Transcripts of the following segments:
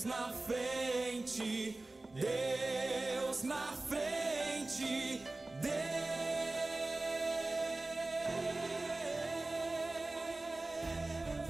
Deus na frente, Deus na frente,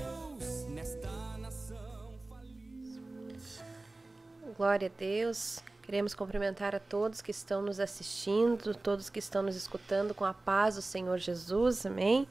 Deus nesta nação Glória a Deus. Queremos cumprimentar a todos que estão nos assistindo, todos que estão nos escutando com a paz do Senhor Jesus. Amém.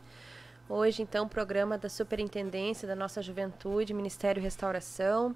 Hoje, então, o programa da Superintendência da nossa Juventude, Ministério Restauração,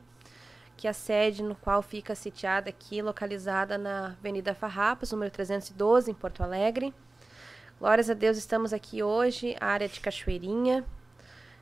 que é a sede no qual fica sitiada aqui, localizada na Avenida Farrapos, número 312, em Porto Alegre. Glórias a Deus, estamos aqui hoje, área de Cachoeirinha.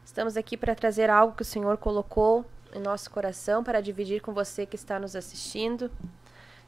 Estamos aqui para trazer algo que o Senhor colocou em nosso coração para dividir com você que está nos assistindo.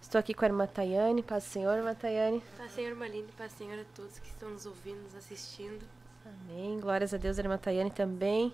Estou aqui com a irmã Tayane. Paz do Senhor, irmã Tayane. Paz, Senhor Maline, paz, Senhor, a todos que estão nos ouvindo, nos assistindo. Amém. Glórias a Deus, a irmã Tayane também.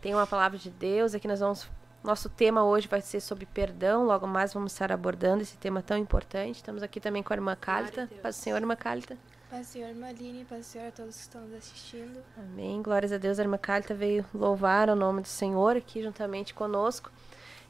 Tem uma palavra de Deus. Aqui nós vamos. Nosso tema hoje vai ser sobre perdão. Logo mais vamos estar abordando esse tema tão importante. Estamos aqui também com a irmã Cálita. Paz do Senhor, irmã Cálita. Paz, Senhor Maline, paz, Senhor, a todos que estão nos assistindo. Amém. Glórias a Deus. A irmã Cálita veio louvar o nome do Senhor aqui juntamente conosco.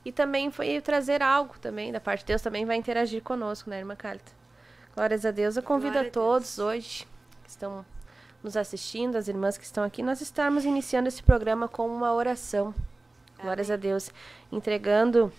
E também foi trazer algo também da parte de Deus, também vai interagir conosco, né, irmã Cálita? Glórias a Deus. Eu convido a a todos hoje que estão nos assistindo, as irmãs que estão aqui, nós estarmos iniciando esse programa com uma oração. Glórias a Deus. Entregando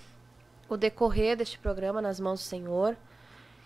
o decorrer deste programa nas mãos do Senhor.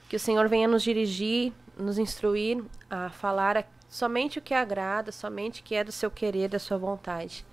Que o Senhor venha nos dirigir, nos instruir a falar a- somente o que agrada, somente o que é do seu querer, da sua vontade.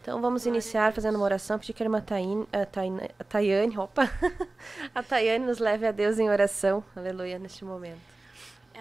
Então vamos Glória iniciar fazendo uma oração, pedir que a irmã Taine, a, Taine, a Tayane, opa, a Tayane nos leve a Deus em oração, aleluia, neste momento.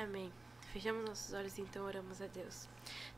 Amém. Fechamos nossos olhos e então oramos a Deus.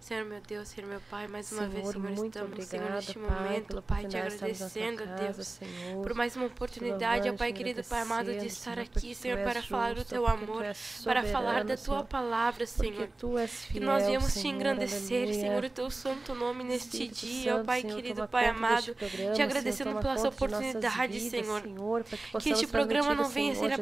Senhor meu Deus, Senhor meu Pai, mais uma vez, Senhor, estamos, Senhor, obrigada, neste Pai, momento, Pai, te agradecendo, casa, Deus. Senhor. Por mais uma oportunidade, ó Pai querido, Pai amado, de estar Senhor, aqui, Senhor, para falar do Teu amor, és para falar soberano, da Tua Senhor, palavra, Senhor. tu és Que fiel, nós viemos te Senhor, engrandececer, aleluia. Senhor, o Teu santo nome neste Espírito dia, ó Pai Senhor, querido, Pai amado. programa, te Senhor, agradecendo pela sua oportunidade, vidas, Senhor. Senhor, que, Que este programa não venha Senhor ser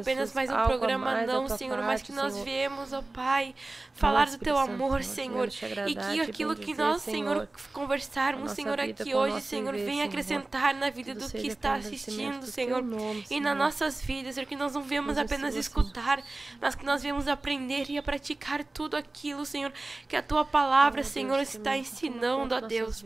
apenas mais um programa, não, Senhor, mas que nós Senhor. viemos, ó Pai, falar do Teu amor, Senhor. E agradar, que te aquilo que nós, Senhor, a conversarmos, Senhor, aqui hoje, Senhor, venha acrescentar na vida do que está assistindo, do Senhor. E nas nossas vidas, Senhor, que nós não viemos Nos apenas Senhor. escutar, mas que nós viemos aprender e a praticar tudo aquilo, Senhor, que a Tua palavra, Senhor, está ensinando, das Deus.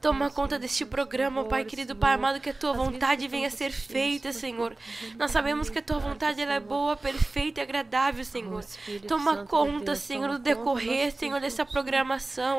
Toma conta deste programa, Pai querido. Pai amado, que a tua vontade venha a ser feita, Senhor. Nós sabemos que a tua vontade ela é boa, perfeita e agradável, Senhor. Toma conta, Senhor, do decorrer, Senhor, dessa programação,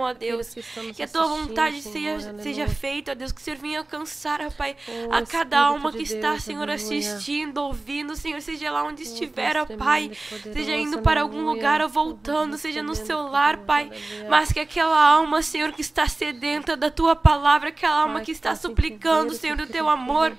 ó Deus. Que a tua vontade seja, seja feita, ó Deus. Que o Senhor venha alcançar, ó Pai, Oh, a cada alma que está, Deus, Senhor, aleluia. assistindo, ouvindo, Senhor, seja lá onde Oh, estiver, ó Pai. Seja indo para algum lugar ou Oh, voltando, seja no seu lar, Pai. Mas que aquela alma, Senhor, que está sedenta da tua palavra, aquela alma que está suplicando, Senhor, do teu amor,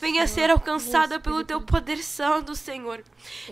venha Senhor. ser alcançada Oh, pelo teu poder santo, Senhor.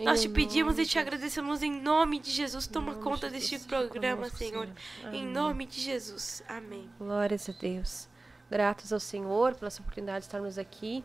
Nós te pedimos e te agradecemos em nome de Jesus. Toma conta deste programa, Senhor. Senhor. Em Amém. nome de Jesus. Amém. Glórias a Deus. Gratos ao Senhor pela essa oportunidade de estarmos aqui,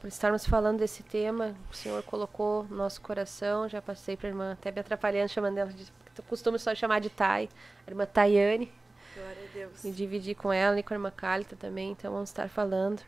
por estarmos falando desse tema. O Senhor colocou no nosso coração. Já passei para a irmã, até me atrapalhando, chamando ela de. Costumo só chamar de Thay, a irmã Tayane, Glória a Deus. e dividir com ela e com a irmã Cálita também. Então vamos estar falando.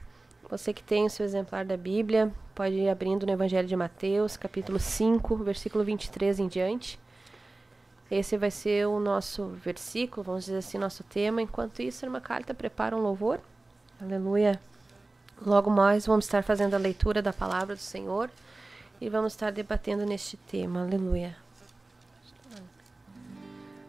Você que tem o seu exemplar da Bíblia, pode ir abrindo no Evangelho de Mateus, capítulo 5, versículo 23 em diante. Esse vai ser o nosso versículo, vamos dizer assim, nosso tema. Enquanto isso, a irmã Cálita prepara um louvor. Aleluia. Logo mais vamos estar fazendo a leitura da palavra do Senhor e vamos estar debatendo neste tema. Aleluia.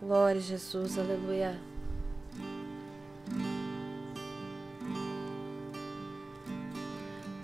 Glória a Jesus, aleluia.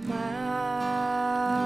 Glória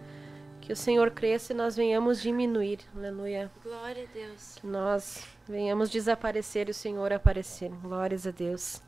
Que o Senhor cresça e nós venhamos diminuir, aleluia. Glória a Deus. Que nós venhamos desaparecer e o Senhor aparecer, glórias a Deus.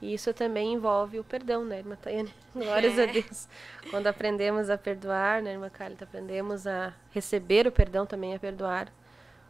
E isso também envolve o perdão, né, irmã Tayane? Glórias é. a Deus. Quando aprendemos a perdoar, né, irmã Carlita, aprendemos a receber o perdão, também a perdoar,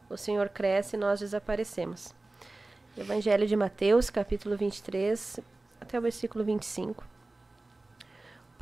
o Senhor cresce e nós desaparecemos. Evangelho de Mateus, capítulo 23, até o versículo 25.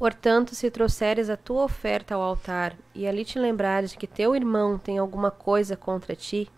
Portanto, se trouxeres a tua oferta ao altar, e ali te lembrares que teu irmão tem alguma coisa contra ti,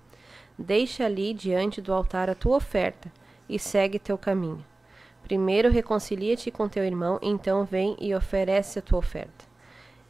deixa ali diante do altar a tua oferta, e segue teu caminho. Primeiro reconcilia-te com teu irmão, então vem e oferece a tua oferta.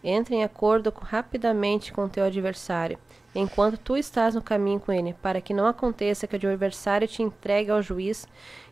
Entre em acordo rapidamente com teu adversário, enquanto tu estás no caminho com ele, para que não aconteça que o adversário te entregue ao juiz,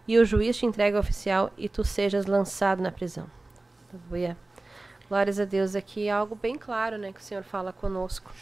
e o juiz te entregue ao oficial, e tu sejas lançado na prisão. Aleluia. Glórias a Deus. Aqui é algo bem claro, né, que o Senhor fala conosco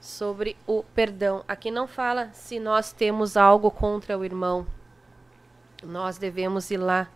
sobre o perdão. Aqui não fala se nós temos algo contra o irmão. Nós devemos ir lá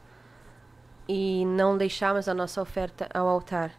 e não deixarmos a nossa oferta ao altar.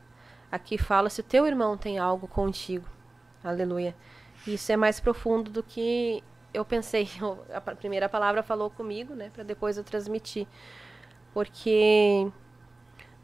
Aqui fala se o teu irmão tem algo contigo. Aleluia. Isso é mais profundo do que eu pensei. A primeira palavra falou comigo, né, para depois eu transmitir. Porque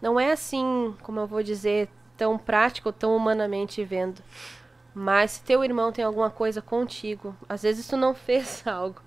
não é assim, como eu vou dizer, tão prático, tão humanamente vendo. Mas se teu irmão tem alguma coisa contigo, às vezes tu não fez algo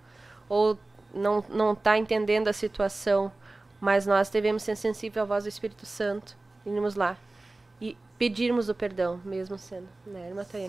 ou não não tá entendendo a situação, mas nós devemos ser sensíveis à voz do Espírito Santo, irmos lá e pedirmos o perdão, mesmo sendo, né, irmã? Sim.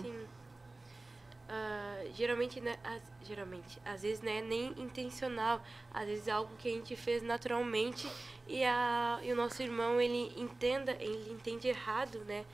Uh, geralmente, né, as, geralmente, às vezes não é nem intencional, às vezes é algo que a gente fez naturalmente e, a, e o nosso irmão ele entenda, ele entende errado, né?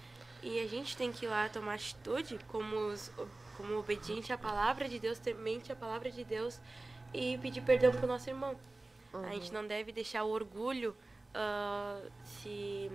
E a gente tem que ir lá tomar atitude como, os, como obediente à palavra de Deus, temente à palavra de Deus e pedir perdão para o nosso irmão. Uhum. A gente não deve deixar o orgulho uh, se,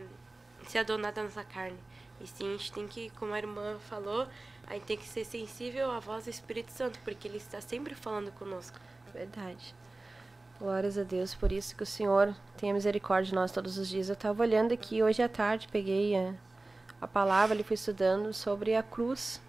se adonar da nossa carne. E sim, a gente tem que, como a irmã falou, a gente tem que ser sensível à voz do Espírito Santo, porque ele está sempre falando conosco. Verdade. Glórias a Deus, por isso que o Senhor tenha misericórdia de nós todos os dias. Eu estava olhando aqui hoje à tarde, peguei a, a palavra e fui estudando sobre a cruz,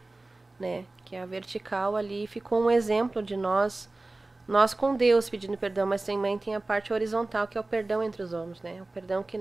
né? Que é a vertical ali, ficou um exemplo de nós nós com Deus pedindo perdão, mas também tem a parte horizontal, que é o perdão entre os homens, né? O perdão que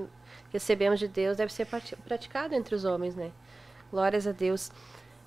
recebemos de Deus deve ser praticado entre os homens, né? Glórias a Deus.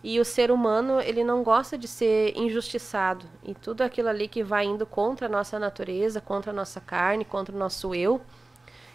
E o ser humano, ele não gosta de ser injustiçado. E tudo aquilo ali que vai indo contra a nossa natureza, contra a nossa carne, contra o nosso eu,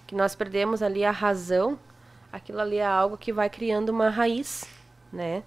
que nós perdemos ali a razão, aquilo ali é algo que vai criando uma raiz, né?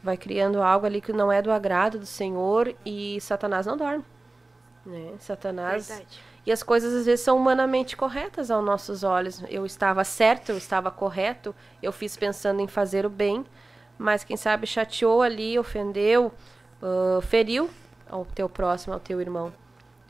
Vai criando algo ali que não é do agrado do Senhor e Satanás não dorme. Né? Satanás. Verdade. E as coisas às vezes são humanamente corretas aos nossos olhos. Eu estava certo, eu estava correto, eu fiz pensando em fazer o bem, mas quem sabe chateou ali, ofendeu, uh, feriu ao teu próximo, ao teu irmão.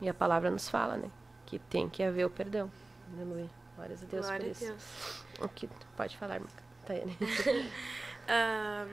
E a palavra nos fala, né? Que tem que haver o perdão. Aleluia. Glórias a Deus Glória por isso. Deus. O que pode falar, Tayane? uh,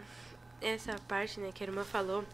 essa parte, né, que a irmã falou,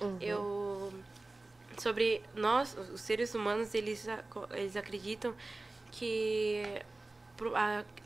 uhum. eu sobre nós, os seres humanos, eles eles acreditam que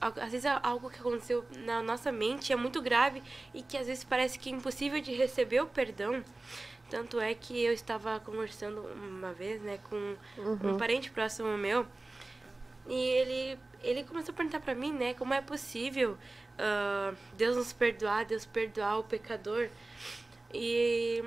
às vezes é algo que aconteceu na nossa mente é muito grave e que às vezes parece que é impossível de receber o perdão. Tanto é que eu estava conversando uma vez, né, com uhum. um parente próximo meu, e ele ele começou a perguntar para mim, né, como é possível uh, Deus nos perdoar, Deus perdoar o pecador. E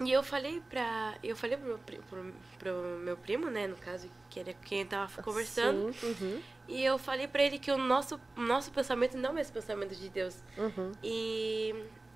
e eu falei pra. Eu falei pro meu, pro, pro meu primo, né, no caso, que era quem tava conversando. Sim, uhum. E eu falei para ele que o nosso, nosso pensamento não é esse pensamento de Deus. Uhum. E,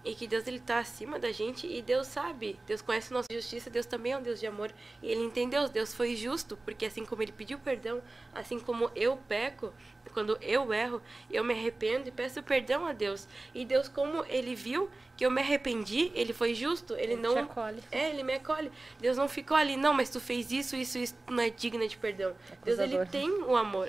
e que Deus ele tá acima da gente e Deus sabe. Deus conhece nossa justiça, Deus também é um Deus de amor. E ele entendeu, Deus foi justo, porque assim como ele pediu perdão, assim como eu peco, quando eu erro, eu me arrependo e peço perdão a Deus. E Deus, como ele viu que eu me arrependi, ele foi justo, ele, ele não. Te acolhe. É, ele me acolhe. Deus não ficou ali, não, mas tu fez isso, isso, isso não é digna de perdão. Acusador. Deus, ele tem o amor.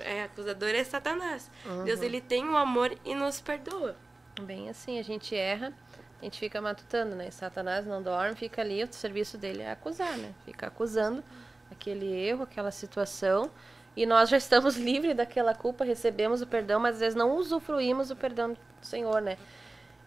É, acusador é Satanás. Uhum. Deus, ele tem o amor e nos perdoa. Bem assim, a gente erra, a gente fica matutando, né? Satanás não dorme, fica ali, o serviço dele é acusar, né? Fica acusando aquele erro, aquela situação. E nós já estamos livres daquela culpa, recebemos o perdão, mas às vezes não usufruímos do perdão do Senhor, né?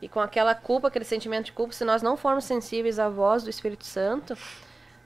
E com aquela culpa, aquele sentimento de culpa, se nós não formos sensíveis à voz do Espírito Santo,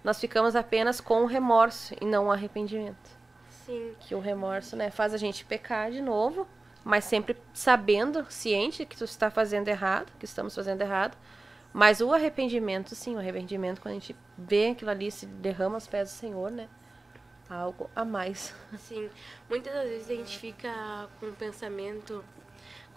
nós ficamos apenas com o remorso e não o arrependimento. Sim. Que o remorso, né, faz a gente pecar de novo, mas sempre sabendo, ciente que tu está fazendo errado, que estamos fazendo errado. Mas o arrependimento, sim, o arrependimento, quando a gente vê aquilo ali se derrama aos pés do Senhor, né? Algo a mais. Sim. Muitas das vezes a gente fica com o pensamento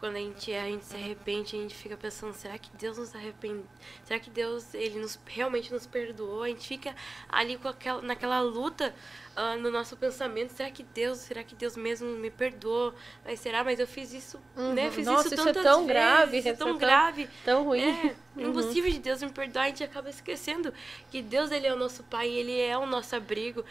quando a gente, a gente se arrepende, a gente fica pensando, será que Deus nos arrepende? Será que Deus ele nos, realmente nos perdoou? A gente fica ali com aquela, naquela luta uh, no nosso pensamento, será que Deus, será que Deus mesmo me perdoou? Mas será? Mas eu fiz isso, uhum. né? Fiz Nossa, isso isso é tão vezes, grave, isso é tão, tão grave, tão ruim. É, uhum. impossível de Deus me perdoar, a gente acaba esquecendo que Deus ele é o nosso pai, ele é o nosso abrigo,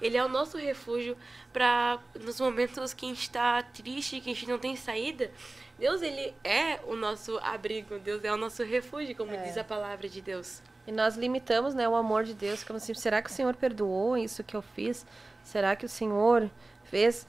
ele é o nosso refúgio para nos momentos que a gente está triste, que a gente não tem saída. Deus ele é o nosso abrigo, Deus é o nosso refúgio, como é. diz a palavra de Deus. E nós limitamos, né, o amor de Deus, como assim, será que o Senhor perdoou isso que eu fiz? Será que o Senhor fez?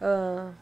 Uh,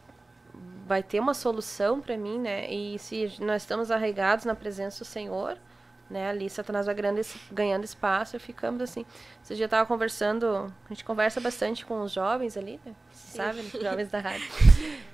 vai ter uma solução para mim, né? E se nós estamos arraigados na presença do Senhor, né? Ali Satanás vai ganhando, ganhando espaço e ficamos assim. Você já estava conversando, a gente conversa bastante com os jovens ali, né? Sabe, os jovens da rádio.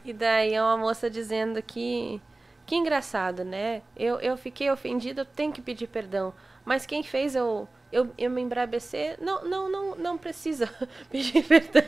E daí é uma moça dizendo que que engraçado, né? Eu, eu fiquei ofendida, eu tenho que pedir perdão. Mas quem fez eu eu, eu me embrabecer, não, não, não, não precisa pedir perdão.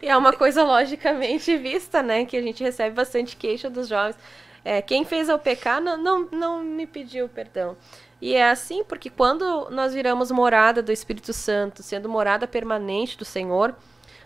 E é uma coisa logicamente vista, né? Que a gente recebe bastante queixa dos jovens. É, quem fez eu pecar não, não, não me pediu perdão. E é assim porque quando nós viramos morada do Espírito Santo, sendo morada permanente do Senhor,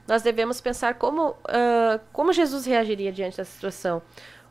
nós devemos pensar como, uh, como Jesus reagiria diante dessa situação.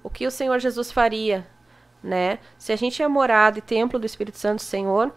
O que o Senhor Jesus faria, né? Se a gente é morada e templo do Espírito Santo do Senhor,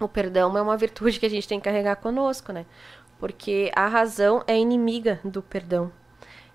o perdão é uma virtude que a gente tem que carregar conosco, né? Porque a razão é inimiga do perdão.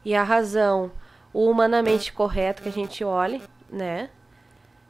E a razão, o humanamente correto que a gente olhe, né?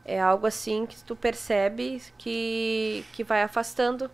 É algo assim que tu percebe que, que vai afastando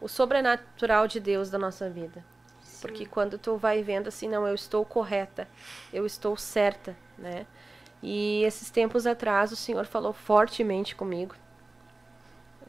o sobrenatural de Deus da nossa vida. Sim. Porque quando tu vai vendo assim, não, eu estou correta, eu estou certa, né? E esses tempos atrás o Senhor falou fortemente comigo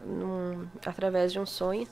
num, através de um sonho.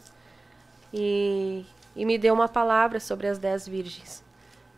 E e me deu uma palavra sobre as dez virgens.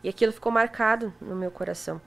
E aquilo ficou marcado no meu coração.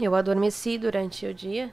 Eu adormeci durante o dia,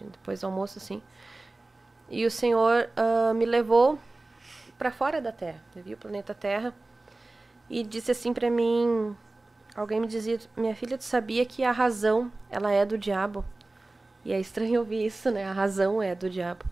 depois do almoço, assim. E o Senhor uh, me levou para fora da Terra. Eu vi o planeta Terra e disse assim para mim, alguém me dizia, minha filha, tu sabia que a razão, ela é do diabo? E é estranho ouvir isso, né? A razão é do diabo.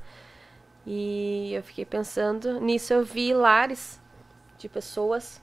E eu fiquei pensando nisso, eu vi lares de pessoas,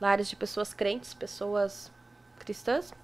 lares de pessoas crentes, pessoas cristãs,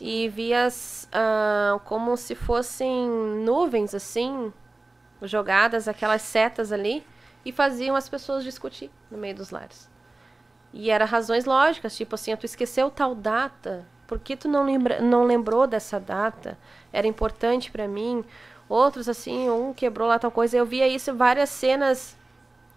e vi as uh, como se fossem nuvens assim, jogadas, aquelas setas ali, e faziam as pessoas discutir no meio dos lares. E eram razões lógicas, tipo assim, tu esqueceu tal data, por que tu não, lembra, não lembrou dessa data? Era importante para mim. Outros, assim, um quebrou lá tal coisa. Eu via isso, várias cenas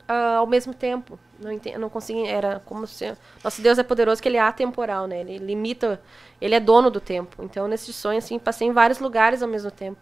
uh, ao mesmo tempo. Não, entendi, não conseguia, era como se... Nosso Deus é poderoso que ele é atemporal, né? Ele limita, ele é dono do tempo. Então, nesse sonho, assim, passei em vários lugares ao mesmo tempo.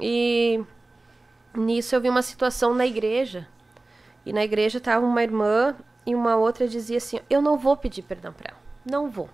E nisso eu vi uma situação na igreja. E na igreja estava uma irmã e uma outra dizia assim: Eu não vou pedir perdão para ela. Não vou.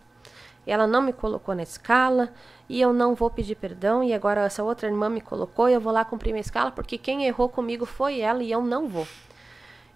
Ela não me colocou na escala e eu não vou pedir perdão. E agora essa outra irmã me colocou e eu vou lá cumprir minha escala porque quem errou comigo foi ela e eu não vou.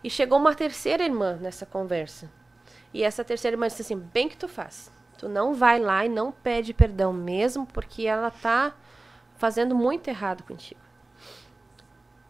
E chegou uma terceira irmã nessa conversa. E essa terceira irmã disse assim: Bem que tu faz. Tu não vai lá e não pede perdão mesmo porque ela tá fazendo muito errado contigo.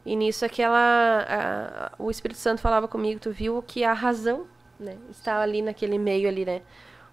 E nisso aquela a, o Espírito Santo falava comigo, tu viu que a razão, né, está ali naquele meio ali, né?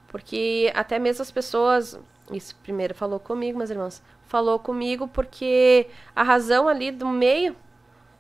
Porque até mesmo as pessoas, isso primeiro falou comigo, meus irmãos, falou comigo porque a razão ali do meio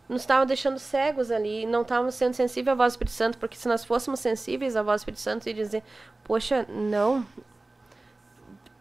nos estava deixando cegos ali, não estávamos sendo sensíveis à voz do Espírito Santo, porque se nós fôssemos sensíveis à voz do Espírito Santo e dizer, poxa, não,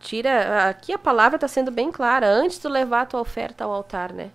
tira, aqui a palavra está sendo bem clara, antes de levar a tua oferta ao altar, né?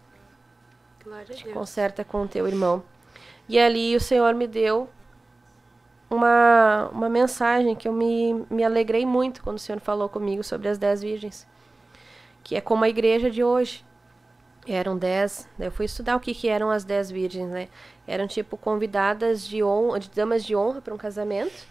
Glória a Deus. Conserta com o teu irmão. E ali o Senhor me deu uma, uma mensagem que eu me, me alegrei muito quando o Senhor falou comigo sobre as dez virgens. Que é como a igreja de hoje. Eram dez. Eu fui estudar o que, que eram as dez virgens, né? Eram tipo convidadas de honra, de damas de honra para um casamento.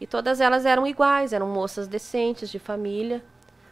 E todas elas eram iguais, eram moças decentes, de família.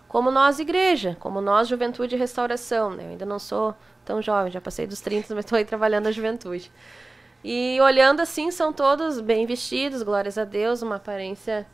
Como nós, igreja, como nós, juventude e restauração. Né? Eu ainda não sou tão jovem, já passei dos 30, mas estou aí trabalhando na juventude. E olhando assim, são todos bem vestidos, glórias a Deus, uma aparência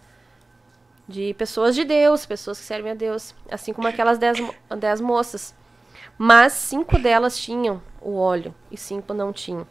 de pessoas de Deus, pessoas que servem a Deus, assim como aquelas dez, dez moças. Mas cinco delas tinham o óleo e cinco não tinham.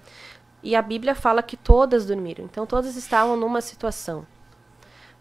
E a Bíblia fala que todas dormiram. Então todas estavam numa situação.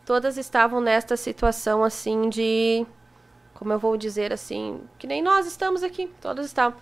Todas estavam nesta situação assim de como eu vou dizer assim, que nem nós estamos aqui, todas estavam.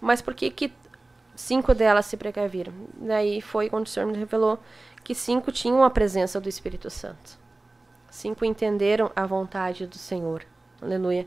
Mas por que que Cinco delas se precaviram. Daí foi quando o Senhor me revelou que cinco tinham a presença do Espírito Santo. Cinco entenderam a vontade do Senhor. Aleluia.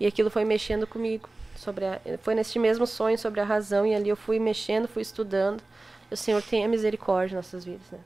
E aquilo foi mexendo comigo. Sobre a, foi neste mesmo sonho sobre a razão. E ali eu fui mexendo, fui estudando. O Senhor tenha misericórdia em nossas vidas. Né?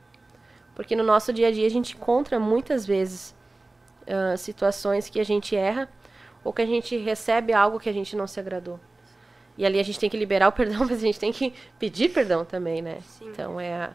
Porque no nosso dia a dia a gente encontra muitas vezes uh, situações que a gente erra ou que a gente recebe algo que a gente não se agradou. E ali a gente tem que liberar o perdão, mas a gente tem que pedir perdão também, né? Sim. Então é a...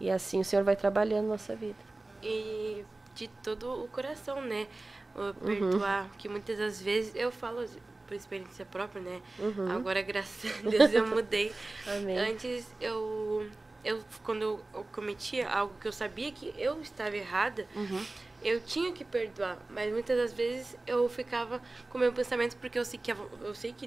e assim o Senhor vai trabalhando nossa vida. E de todo o coração, né? O perdoar, uhum. que muitas das vezes eu falo por experiência própria, né? Uhum. Agora graças a Deus eu mudei. Antes eu eu quando eu cometia algo que eu sabia que eu estava errada, uhum eu tinha que perdoar, mas muitas das vezes eu ficava com o meu pensamento porque eu sei que eu sei que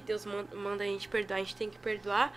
Deus manda a gente perdoar, a gente tem que perdoar,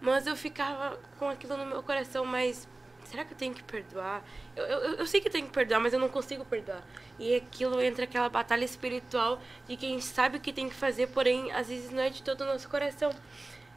mas eu ficava com aquilo no meu coração, mas será que eu tenho que perdoar? Eu, eu, eu sei que eu tenho que perdoar, mas eu não consigo perdoar. E aquilo entra aquela batalha espiritual de quem sabe o que tem que fazer, porém às vezes não é de todo o nosso coração.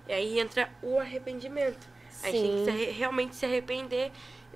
E aí entra o arrependimento. Sim. A gente tem que se, realmente se arrepender,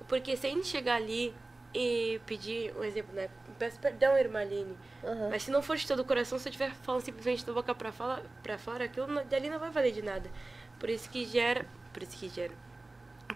porque se a gente chegar ali e pedir um exemplo, né? Peço perdão, irmã Aline. Uhum. Mas se não for de todo o coração, se eu estiver falando simplesmente da boca pra, fala, pra fora, aquilo dali não vai valer de nada. Por isso que gera. Por isso que gera.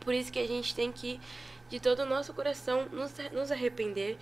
Por isso que a gente tem que, de todo o nosso coração, nos, nos arrepender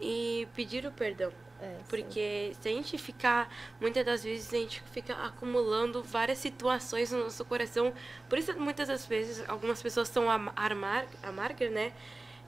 e pedir o perdão. É, Porque se a gente ficar, muitas das vezes a gente fica acumulando várias situações no nosso coração. Por isso, muitas das vezes, algumas pessoas são amar, amargas, né?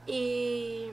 e,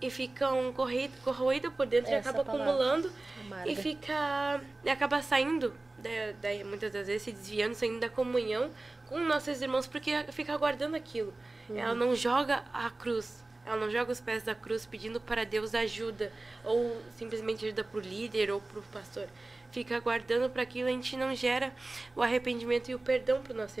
e ficam corroídos corroído por dentro Essa e acaba acumulando Amarga. e fica e acaba saindo da- muitas das vezes se desviando saindo da comunhão com nossos irmãos porque fica aguardando aquilo. Ela não joga a cruz. Ela não joga os pés da cruz pedindo para Deus ajuda ou simplesmente ajuda para o líder ou para o pastor. Fica aguardando para aquilo a gente não gera o arrependimento e o perdão para o nosso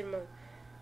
irmão.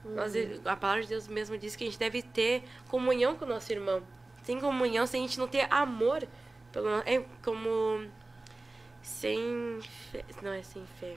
Nós, a palavra de Deus mesmo diz que a gente deve ter comunhão com o nosso irmão. Sem comunhão se a gente não ter amor pelo é como sem fé, não é sem fé.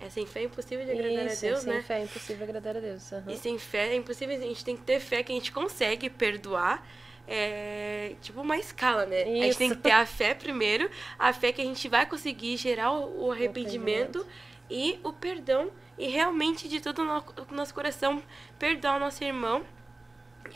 É sem fé é impossível de agradar Isso, a Deus, sem né? fé é impossível agradar a Deus. aham. E sem fé é impossível, a gente tem que ter fé que a gente consegue perdoar. É tipo uma escala, né? A gente tem Isso. que ter a fé primeiro, a fé que a gente vai conseguir gerar o, o arrependimento e o perdão. E realmente de todo o nosso coração perdoar o nosso irmão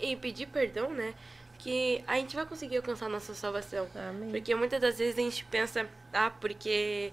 e pedir perdão, né? Que a gente vai conseguir alcançar a nossa salvação. Amém. Porque muitas das vezes a gente pensa, ah, porque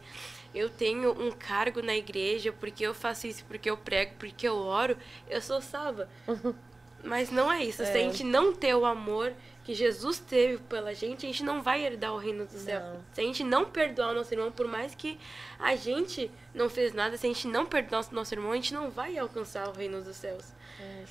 eu tenho um cargo na igreja, porque eu faço isso, porque eu prego, porque eu oro, eu sou salva. Mas não é isso. Se a É. gente não ter o amor que Jesus teve pela gente, a gente não vai herdar o reino do céu. Não. Se a gente não perdoar o nosso irmão, por mais que a gente não fez nada, se a gente não perdoar o nosso irmão, a gente não vai alcançar o reino dos céus. É.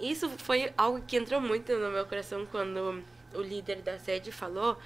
Isso foi algo que entrou muito no meu coração quando o líder da sede falou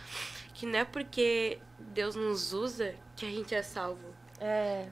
que não é porque Deus nos usa que a gente é salvo. É,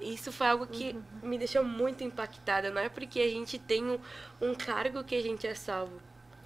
Isso foi algo que me deixou muito impactada. Não é porque a gente tem um, um cargo que a gente é salvo.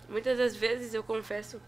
Muitas das vezes eu confesso,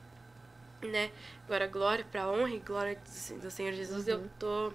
né? Agora glória para honra e glória do, Sen- do Senhor Jesus. Eu tô,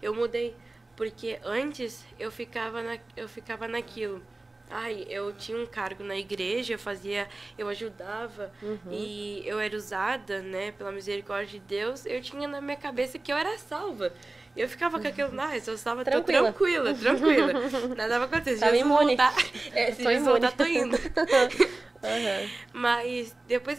eu mudei porque antes eu ficava na, eu ficava naquilo. Ai, eu tinha um cargo na igreja, eu fazia, eu ajudava e eu era usada, né, pela misericórdia de Deus. Eu tinha na minha cabeça que eu era salva. Eu ficava com aquilo, ah, eu só estava Tranquila. tranquila, tranquila. Nada vai acontecer. Tava Jesus imune. voltar. É, se Jesus voltar, tô indo. aham. Mas depois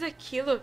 daquilo,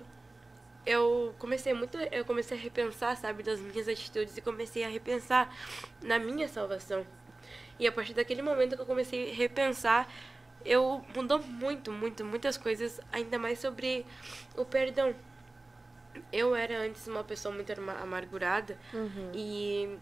eu comecei muito, eu comecei a repensar, sabe, das minhas atitudes e comecei a repensar na minha salvação. E a partir daquele momento que eu comecei a repensar, eu mudou muito, muito, muitas coisas, ainda mais sobre o perdão. Eu era antes uma pessoa muito ama- amargurada e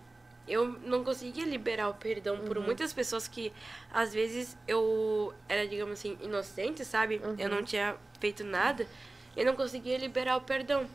eu não conseguia liberar o perdão por muitas pessoas que às vezes eu era, digamos assim, inocente, sabe? Eu não tinha feito nada. Eu não conseguia liberar o perdão.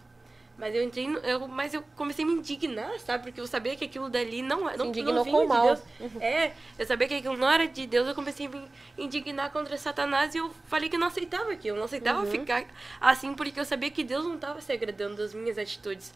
Mas eu entrei, eu, mas eu comecei a me indignar, sabe? Porque eu sabia que aquilo dali não não, indignou não vinha com o de mal. Deus. É, eu sabia que aquilo não era de Deus, eu comecei a me indignar contra Satanás e eu falei que eu não aceitava aquilo, eu não aceitava ficar assim porque eu sabia que Deus não estava se agradando das minhas atitudes.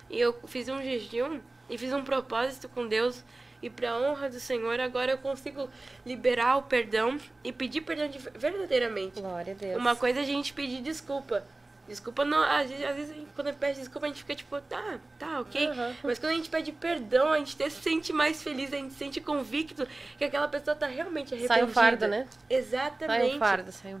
E eu fiz um jejum e fiz um propósito com Deus e para honra do Senhor, agora eu consigo liberar o perdão e pedir perdão de, verdadeiramente. Glória a Deus. Uma coisa é a gente pedir desculpa. Desculpa não, às vezes, às vezes a quando a gente pede desculpa a gente fica tipo, tá, tá, ok. Aham. Mas quando a gente pede perdão, a gente se sente mais feliz, a gente se sente convicto que aquela pessoa tá realmente arrependida. Sai um fardo, né? Exatamente. Sai um fardo, sai um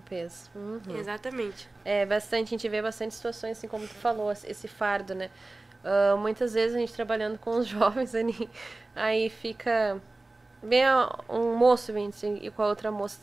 peso. Uhum. Exatamente. É, bastante, a gente vê bastante situações, assim como tu falou, esse fardo, né? Ah, muitas vezes a gente trabalhando com os jovens ali, aí fica bem a- um moço vem assim, e com a outra moça.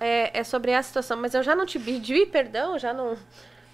É, é sobre essa situação, mas eu já não te pedi perdão, já não.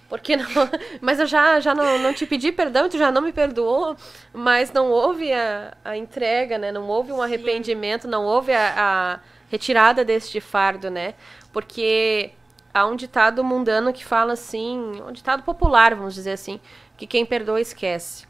Porque não. Mas eu já, já não, não te pedi perdão, tu já não me perdoou, mas não houve a, a entrega, né? Não houve um arrependimento, não houve a, a retirada deste fardo, né? Porque há um ditado mundano que fala assim, um ditado popular, vamos dizer assim, que quem perdoa esquece.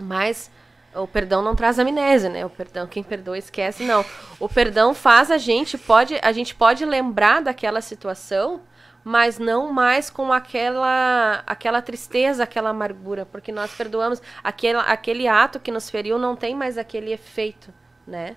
Mas o perdão não traz amnésia, né? O perdão, quem perdoa esquece, não. O perdão faz a gente pode, a gente pode lembrar daquela situação, mas não mais com aquela aquela tristeza, aquela amargura, porque nós perdoamos aquele, aquele ato que nos feriu não tem mais aquele efeito, né?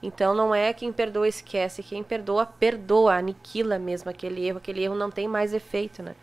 Então não é quem perdoa esquece, quem perdoa perdoa, aniquila mesmo aquele erro, aquele erro não tem mais efeito, né?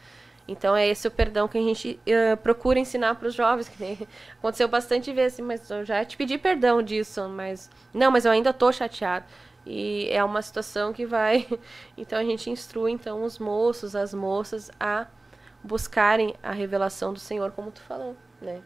Então é esse o perdão que a gente eh, procura ensinar para os jovens, que aconteceu bastante vezes, assim, mas eu já te pedi perdão disso, mas não, mas eu ainda tô chateado. E é uma situação que vai, então a gente instrui então os moços, as moças a buscarem a revelação do Senhor, como tu falou, né?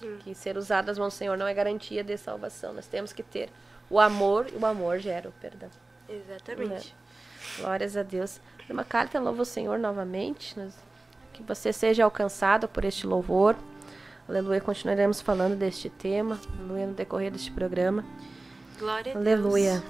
Sim. Que ser usado das mãos do Senhor não é garantia de salvação. Nós temos que ter o amor e o amor gera o perdão. Exatamente. Glórias a Deus. Uma carta louva o Senhor novamente. Nós Que você seja alcançado por este louvor. Aleluia. Continuaremos falando deste tema. Aleluia. No decorrer deste programa. Glória a Aleluia.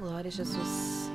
Glória Jesus.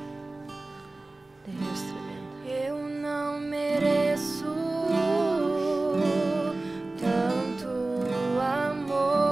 Deus tremendo. Eu não mereço tanto amor.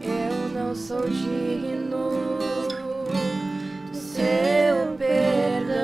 Eu não sou digno do seu perdão.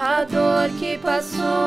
A dor que passou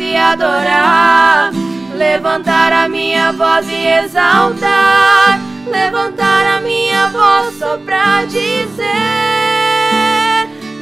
e adorar, levantar a minha voz e exaltar, levantar a minha voz só pra dizer: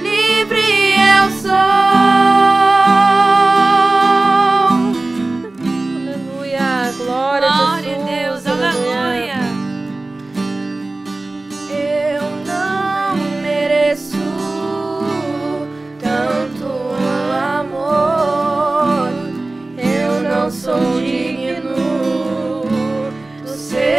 livre eu sou.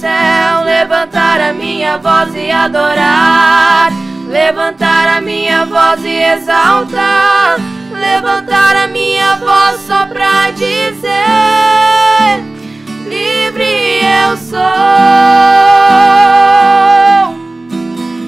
Céu, levantar a minha voz e adorar, levantar a minha voz e exaltar, levantar a minha voz só pra dizer: livre eu sou.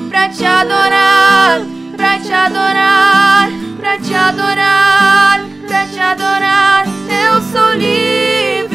Pra te adorar, pra te adorar, pra te adorar, pra te adorar. Eu sou livre,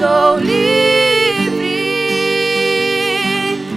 sou livre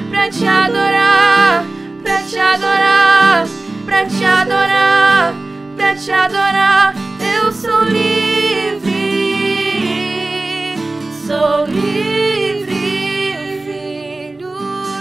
pra te adorar, pra te adorar, pra te adorar, pra te adorar. Eu sou livre, sou livre, filho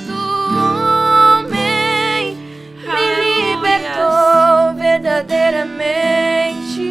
do homem me libertou verdadeiramente,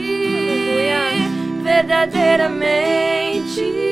verdadeiramente.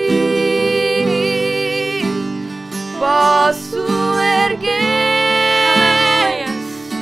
Posso erguer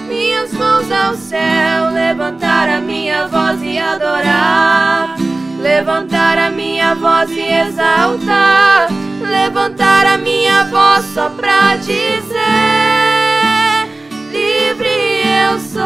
minhas mãos ao céu, levantar a minha voz e adorar, levantar a minha voz e exaltar, levantar a minha voz só pra dizer: livre eu sou.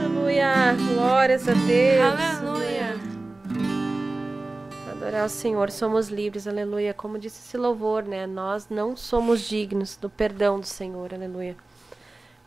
Aleluia. Glórias a Deus. Aleluia. Adorar o Senhor, somos livres, aleluia. Como disse esse louvor, né? Nós não somos dignos do perdão do Senhor, aleluia.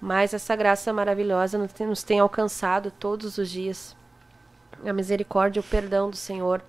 Mas essa graça maravilhosa nos tem, nos tem alcançado todos os dias. A misericórdia e o perdão do Senhor.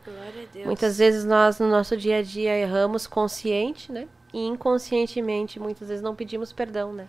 Muitas vezes nós, no nosso dia a dia, erramos consciente, né? E inconscientemente, muitas vezes não pedimos perdão, né?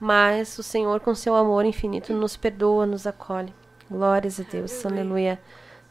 Mas o Senhor, com seu amor infinito, nos perdoa, nos acolhe. Glórias a Deus, aleluia.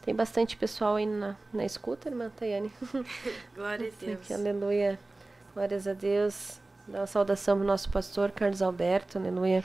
Tem bastante pessoal aí na, na escuta, irmã Tayane. Glória a Deus. Que aleluia. Glórias a Deus. Dar uma saudação pro nosso pastor Carlos Alberto, aleluia.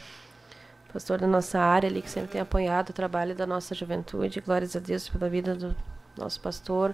Pastor da nossa área ali, que sempre tem apoiado o trabalho da nossa juventude. Glórias a Deus pela vida do nosso pastor,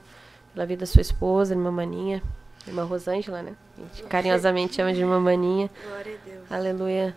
pela vida da sua esposa, irmã Maninha, irmã Rosângela, né? A gente carinhosamente chama de irmã Maninha. Glória a Deus. Aleluia.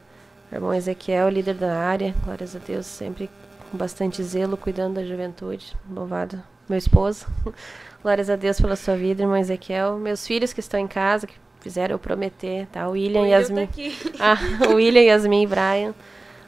Irmão Ezequiel, líder da área. Glórias a Deus, sempre com bastante zelo, cuidando da juventude. Louvado meu esposo. Glórias a Deus pela sua vida, irmão Ezequiel. Meus filhos que estão em casa, que fizeram eu prometer, tá? William, e Yasmin. tá. Ah, o William, Yasmin e Brian.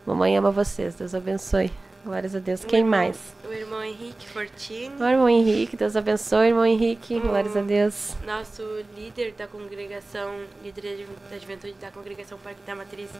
Mamãe ama vocês, Deus abençoe. Glórias a Deus. O Quem irmão- mais? O irmão Henrique Fortini, O irmão Henrique, Deus abençoe, irmão Henrique. Hum. Glórias a Deus. nosso líder da congregação, líder da juventude da congregação Parque da Matriz,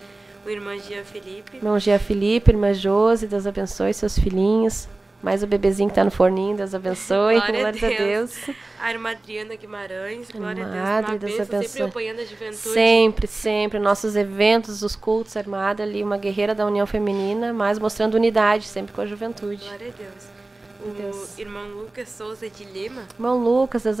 o irmão Gia Felipe. Irmão Gia Felipe, irmã Josi, Deus abençoe seus filhinhos. Mais o bebezinho que tá no forninho, Deus abençoe. Glória a Glórias a Deus. Deus. A irmã Adriana Guimarães, glória a Deus, Madre, uma Deus bênção, sempre abençoe. apoiando a juventude. Sempre, sempre. Nossos eventos, os cultos, armada ali, uma guerreira da União Feminina, mas mostrando unidade, sempre com a juventude. Glória a Deus. O Deus. irmão Lucas Souza de Lima, Irmão Lucas, Deus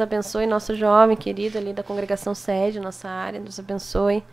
abençoe. Nosso jovem querido ali da congregação sede, nossa área, Deus abençoe.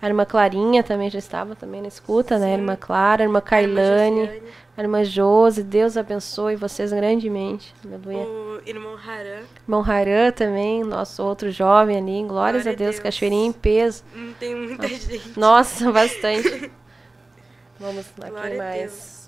A irmã Clarinha também já estava também na escuta, né? A irmã Clara, a irmã a Josiane, a irmã Josi. Deus abençoe vocês grandemente. Aleluia. o irmão Haran. Irmão Haran também, nosso outro jovem ali. Glórias Glória a a Deus, Deus. cachoeirinha em peso. Não tem muita gente. Nossa, bastante. Vamos lá, quem Glória a mais? Deus.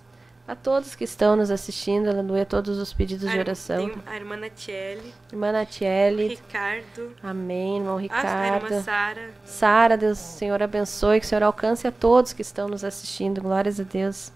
A todos que estão nos assistindo, aleluia, todos os pedidos A de oração. a irmã Natiele, Irmã Natiele, Ricardo, amém, irmão a, a irmã Ricardo. Sara, Sara, Deus, Senhor abençoe, que o Senhor alcance a todos que estão nos assistindo, glórias a Deus.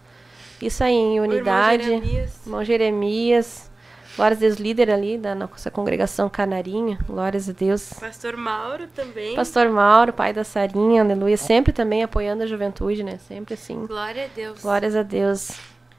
Isso aí, em o irmão unidade. Jeremias, Irmão Jeremias, glórias a Deus, líder ali da nossa congregação Canarinho, glórias a Deus. pastor Mauro também. Pastor Mauro, pai da Sarinha, aleluia, sempre também apoiando a juventude, né? Sempre assim. Glória a Deus. Glórias a Deus.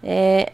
É,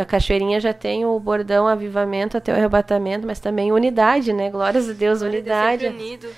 a Cachoeirinha já tem o bordão avivamento até o arrebatamento, mas também unidade, né? Glórias a Deus, Glória a Deus, unidade. unido.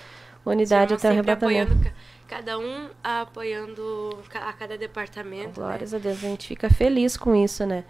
Unidade até o arrebatamento. apoiando, cada um apoiando a cada departamento. né? Glórias a Deus, a gente fica feliz com isso, né?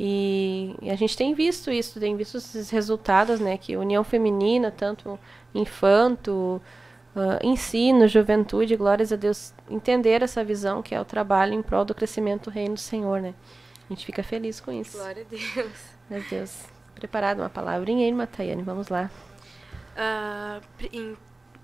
E, e a gente tem visto isso, tem visto esses resultados, né? Que união feminina, tanto infanto, ah, ensino, juventude, glórias a Deus, entender essa visão que é o trabalho em prol do crescimento do reino do Senhor, né? A gente fica feliz com isso. Glória a Deus. Meu Deus. Preparado uma palavrinha aí, irmã Tayane? Vamos lá. Pri- em,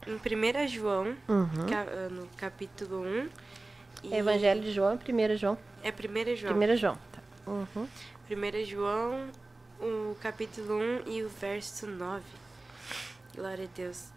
em 1 João, Uhum. ca- ah, no capítulo 1. e- Evangelho de João, 1 João. É 1 João. 1 João. Tá. Uhum. 1 João, o capítulo 1 e o verso 9. Glória a Deus.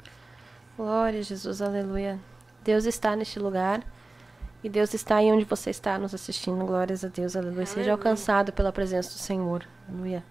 Glória a Jesus, aleluia. Deus está neste lugar. E Deus está aí onde você está nos assistindo. Glórias a Deus, aleluia. Seja Aleluia. alcançado pela presença do Senhor. Aleluia.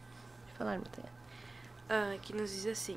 Pode falar, irmã Tayane. Ah, que nos diz assim: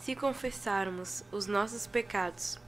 Se confessarmos os nossos pecados,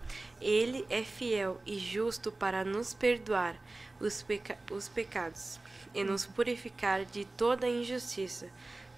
Ele é fiel e justo para nos perdoar os, peca os pecados e nos purificar de toda injustiça.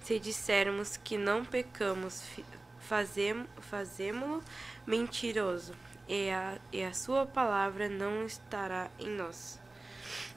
Se dissermos que não pecamos, fi- fazem- fazemo-lo mentiroso, e a, e a Sua palavra não estará em nós.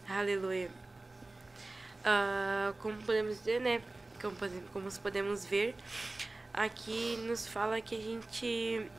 Aleluia. Ah, como podemos dizer, né? Como, como podemos ver, aqui nos fala que a gente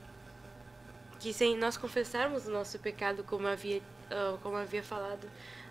que se nós confessarmos o nosso pecado como havia ah, como havia falado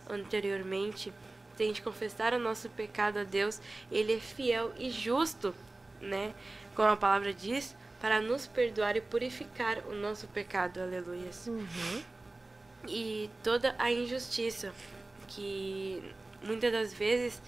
anteriormente se a gente confessar o nosso pecado a Deus ele é fiel e justo né? Como a palavra diz para nos perdoar e purificar o nosso pecado. Aleluia. E toda a injustiça que muitas das vezes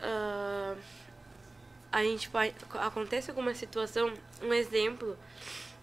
ah, a gente acontece alguma situação, um exemplo,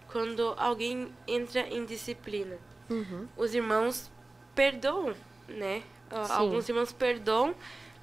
quando alguém entra em disciplina. Uhum. Os irmãos perdoam, né? Ah, Sim. Alguns irmãos perdoam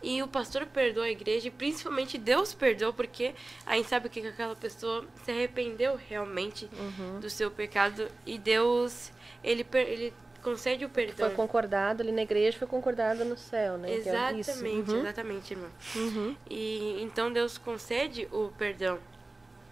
e o pastor perdoa a igreja, e principalmente Deus perdoa, porque a gente sabe que aquela pessoa se arrependeu realmente Uhum. do seu pecado e Deus, ele, ele concede o perdão. Foi concordado ali na igreja, foi concordado no céu, né? Isso. Exatamente, Uhum. exatamente, irmã. Uhum. E então Deus concede o perdão.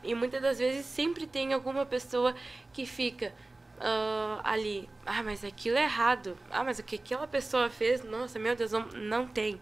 E muitas das vezes sempre tem alguma pessoa que fica ah, ali, ah, mas aquilo é errado. Ah, mas o que aquela pessoa fez, nossa, meu Deus, não, não tem.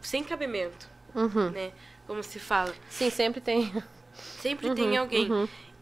Sem cabimento, Uhum. né? Como se fala. Sim, sempre tem. Sempre tem alguém.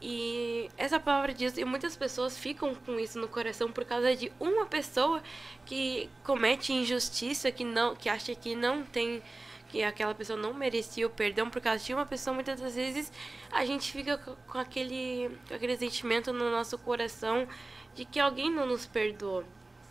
E essa palavra diz, e muitas pessoas ficam com isso no coração por causa de uma pessoa que comete injustiça, que não, que acha que não tem que aquela pessoa não merecia o perdão por causa de uma pessoa, muitas das vezes a gente fica com aquele, com aquele sentimento no nosso coração de que alguém não nos perdoou.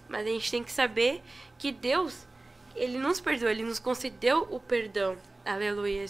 Mas a gente tem que saber que Deus, ele nos perdoou, ele nos concedeu o perdão. Aleluia.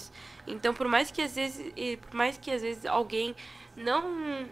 Então, por mais que às vezes, por mais que às vezes alguém não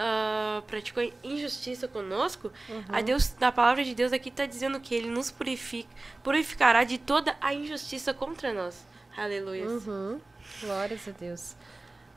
uh, praticou injustiça conosco, uhum. a Deus, na palavra de Deus aqui está dizendo que Ele nos purifica, purificará de toda a injustiça contra nós. Aleluia. Uhum. Glórias a Deus.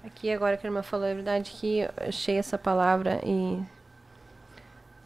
Aqui agora que a irmã falou, é verdade que eu achei essa palavra e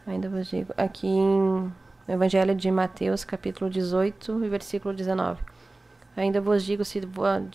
ainda vos digo, aqui em Evangelho de Mateus, capítulo 18 e versículo 19. Ainda vos digo, se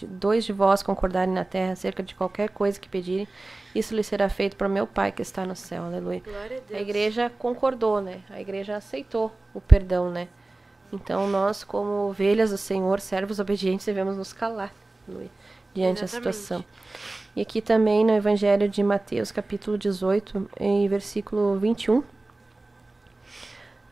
dois de vós concordarem na terra acerca de qualquer coisa que pedirem, isso lhe será feito para meu Pai que está no céu. Aleluia. A, a, igreja concordou, né? A igreja aceitou o perdão, né? Então nós, como ovelhas do Senhor, servos obedientes, devemos nos calar aleluia, diante da situação. E aqui também no Evangelho de Mateus, capítulo 18, em versículo 21. Uh,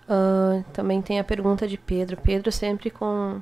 ah, também tem a pergunta de Pedro. Pedro sempre com,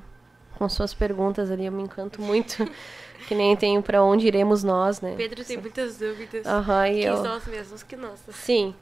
com suas perguntas ali, eu me encanto muito. Que nem tem para onde iremos nós, né? Pedro tem muitas dúvidas. Uhum, e que eu... nós mesmos que nós. Sim.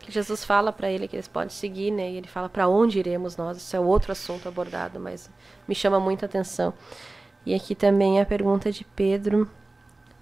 Que Jesus fala para ele que eles podem seguir, né? E ele fala para onde iremos nós. Isso é outro assunto abordado, mas me chama muita atenção. E aqui também a pergunta de Pedro,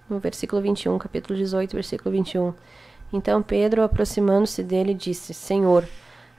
no versículo 21, capítulo 18, versículo 21. Então Pedro, aproximando-se dele, disse: Senhor,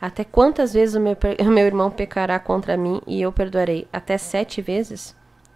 até quantas vezes o meu, o meu irmão pecará contra mim e eu perdoarei? Até sete vezes?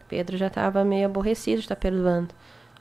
Pedro já estava meio aborrecido de estar perdoando.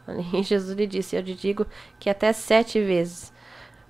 E Jesus lhe disse: Eu te digo que até sete vezes,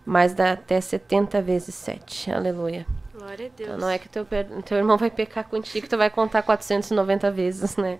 mas dá até setenta vezes sete. Aleluia. Glória a Deus. Então não é que teu, teu irmão vai pecar contigo, tu vai contar 490 vezes, né?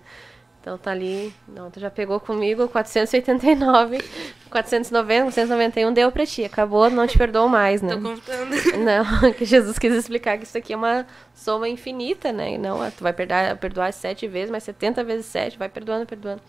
Então tá ali, não, tu já pegou comigo 489, 490, 491 deu pra ti, acabou, não te perdoou mais, né? Tô contando. Não, que Jesus quis explicar que isso aqui é uma soma infinita, né? Não, tu vai perdoar, perdoar sete vezes, mas 70 vezes sete, vai perdoando, perdoando,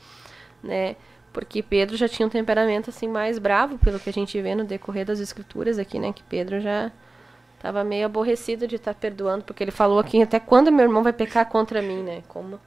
né? Porque Pedro já tinha um temperamento assim mais bravo, pelo que a gente vê no decorrer das escrituras aqui, né? Que Pedro já estava meio aborrecido de estar tá perdoando, porque ele falou aqui até quando meu irmão vai pecar contra mim, né? Como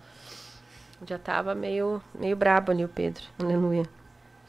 já tava meio, meio brabo ali o Pedro. Aleluia.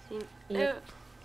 Sim. E... Eu...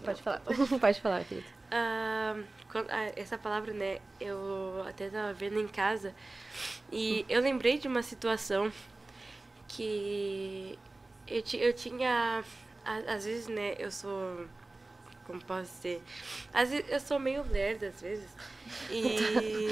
Pode falar. Pode falar, querido. Uh, quando, uh, essa palavra, né, eu até tava vendo em casa e eu lembrei de uma situação que eu, eu tinha, às vezes, né, eu sou como posso dizer? Às vezes eu sou meio lerda, às vezes. E.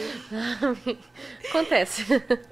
Acontece.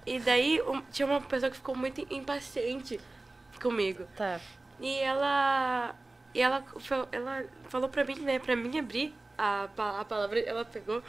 E daí um, tinha uma pessoa que ficou muito impaciente comigo. Tá. E ela. E ela, ela falou pra mim, né, pra mim abrir a, a palavra, ela pegou, uhum.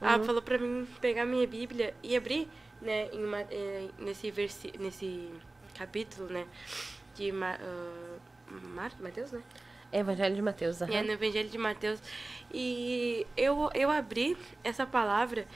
ela falou pra mim pegar minha Bíblia e abrir, né, em uma, eh, nesse, versi, nesse capítulo, né, de uh, Mateus, né? Evangelho de Mateus, uhum. É, no Evangelho de Mateus. E eu, eu abri essa palavra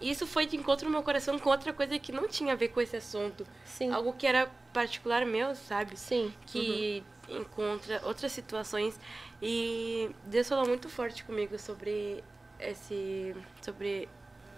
e isso foi de encontro no meu coração com outra coisa que não tinha a ver com esse assunto. Sim. Algo que era particular meu, sabe? Sim. Que uhum. encontra outras situações. E Deus falou muito forte comigo sobre esse. sobre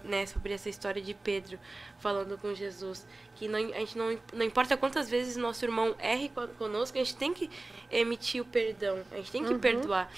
né, sobre essa história de Pedro falando com Jesus, que não, a gente não, não importa quantas vezes nosso irmão erre conosco, a gente tem que emitir o perdão, a gente tem que uhum. perdoar,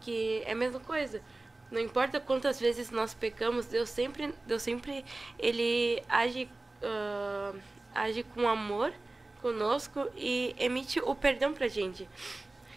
que é a mesma coisa. Não importa quantas vezes nós pecamos, Deus sempre, Deus sempre ele age, uh, age com amor conosco e emite o perdão pra gente.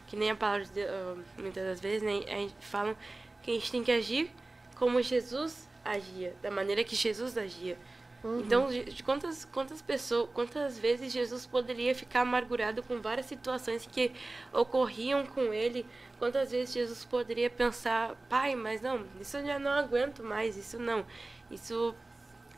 Que nem a palavra de, uh, muitas das vezes, né, a gente fala que a gente tem que agir como Jesus agia, da maneira que Jesus agia. Uhum. Então, de, quantas, quantas pessoas, quantas vezes Jesus poderia ficar amargurado com várias situações que ocorriam com ele? Quantas vezes Jesus poderia pensar, pai, mas não, isso eu já não aguento mais, isso não, isso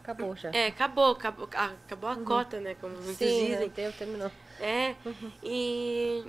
acabou já. É, acabou, acabou, acabou a uhum. cota, né, como muitos Sim, dizem. Sim, terminou. É, uhum. e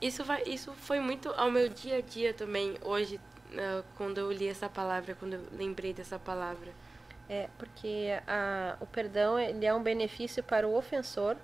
isso, vai, isso foi muito ao meu dia a dia também hoje quando eu li essa palavra, quando eu lembrei dessa palavra. É, porque a, o perdão ele é um benefício para o ofensor,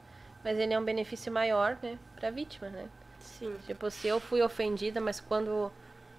mas ele é um benefício maior, né, para a vítima, né? Sim. Tipo, se eu fui ofendida, mas quando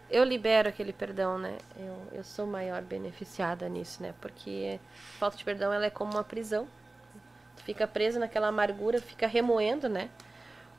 eu libero aquele perdão, né? Eu, eu sou maior beneficiada nisso, né? Porque falta de perdão ela é como uma prisão. Tu fica preso naquela amargura, fica remoendo, né?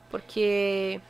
Porque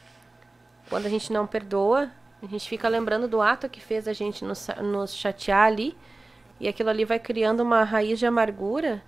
quando a gente não perdoa, a gente fica lembrando do ato que fez a gente nos, nos chatear ali. E aquilo ali vai criando uma raiz de amargura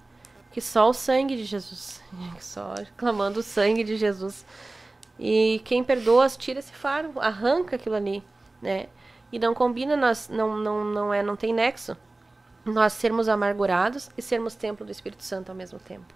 que só o sangue de Jesus, só clamando o sangue de Jesus. E quem perdoa, tira esse faro, arranca aquilo ali, né? E não combina, nós, não, não, não, é, não tem nexo nós sermos amargurados e sermos templo do Espírito Santo ao mesmo tempo,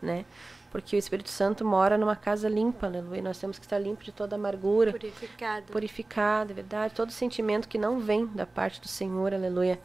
né? Porque o Espírito Santo mora numa casa limpa, aleluia. Nós temos que estar limpos de toda amargura. Purificado. Purificado, é verdade. Todo sentimento que não vem da parte do Senhor, aleluia.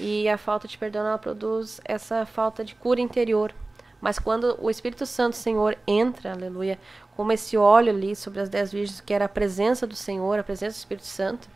E a falta de perdão, ela produz essa falta de cura interior. Mas quando o Espírito Santo, Senhor, entra, aleluia, como esse óleo ali sobre as dez virgens, que era a presença do Senhor, a presença do Espírito Santo,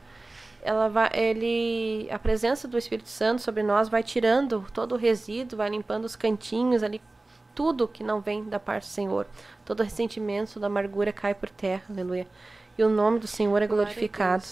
ela vai, ele, a presença do Espírito Santo sobre nós vai tirando todo o resíduo, vai limpando os cantinhos ali, tudo que não vem da parte do Senhor. Todo ressentimento, toda amargura cai por terra, aleluia. E o nome do Senhor é glorificado.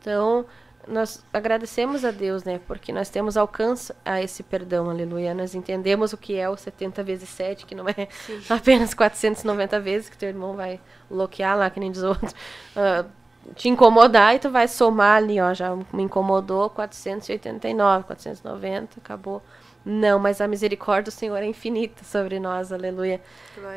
Então, nós agradecemos a Deus, né? Porque nós temos alcance a esse perdão, aleluia. Nós entendemos o que é o 70 vezes 7, que não é Sim. apenas 490 vezes, que teu irmão vai bloquear lá, que nem diz outro. Uh, te incomodar e tu vai somar ali, ó, já me incomodou 489, 490, acabou. Não, mas a misericórdia do Senhor é infinita sobre nós, aleluia. Glória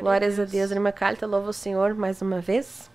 Glórias a Deus. a Deus. Irmã Cálita, louva o Senhor mais uma vez.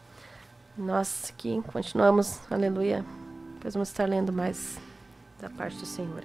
Nós aqui continuamos, aleluia, depois vamos estar lendo mais da parte do Senhor.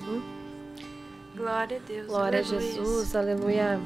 Hum? Glória a Deus. Glória a Jesus. Aleluia.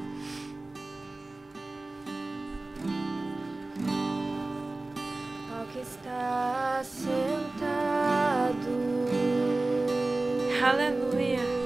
Ao que está sentado. Aleluia.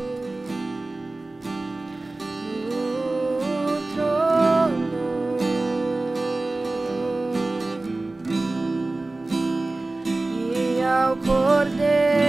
Cordeiro,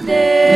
ti.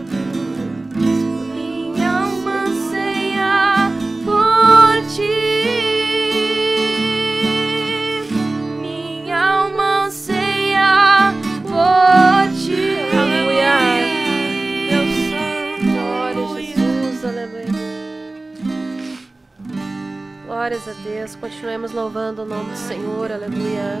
Glórias a Deus, continuemos louvando o nome do Senhor, aleluia.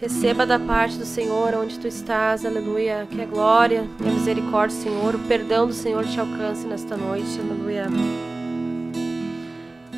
Receba da parte do Senhor onde tu estás, aleluia. Que a glória e a misericórdia do Senhor, o perdão do Senhor te alcance nesta noite, aleluia.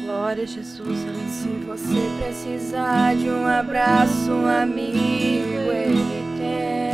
Glória a Jesus, aleluia. Se você precisar de um abraço, um amigo, ele tem.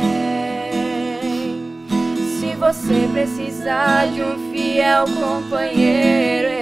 Se você precisar de um fiel companheiro,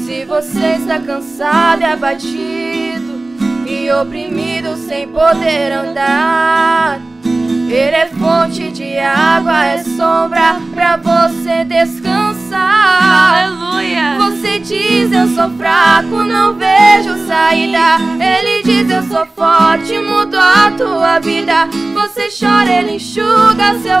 você está cansado e abatido e oprimido sem poder andar, ele é fonte de água, é sombra pra você descansar. Aleluia. Você diz eu sou fraco, não vejo saída. Ele diz eu sou forte, mudo a tua vida. Você chora, ele enxuga seu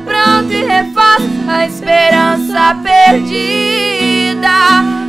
pranto e refaz a esperança perdida.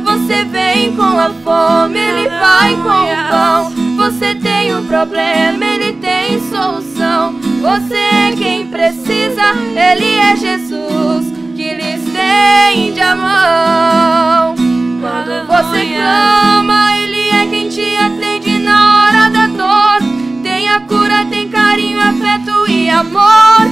Você vem com a fome, ele vai com o pão. Você tem um problema, ele tem solução. Você é quem precisa, ele é Jesus que lhe estende a mão. Quando você clama, ele é quem te atende na hora da dor. Tem a cura, tem carinho, afeto e amor.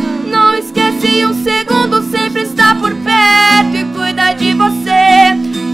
Não esquece um segundo, sempre está por perto e cuida de você.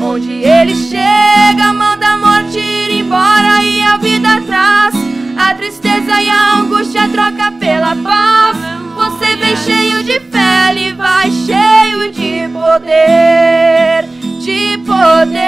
Onde ele chega, manda a morte ir embora e a vida traz. A tristeza e a angústia troca pela paz. Você vem cheio de fé, ele vai cheio de poder, de poder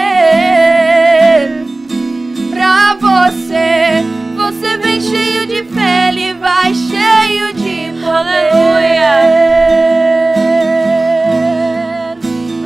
pra você. Você vem cheio de fé, ele vai cheio de poder.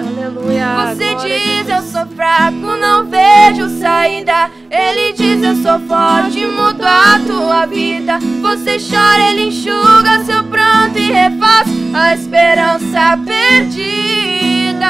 Aleluia. Você glória a diz sou fraco, não vejo saída. Ele diz eu sou forte, mudo a tua vida. Você chora, ele enxuga seu pranto e refaz a esperança perdida.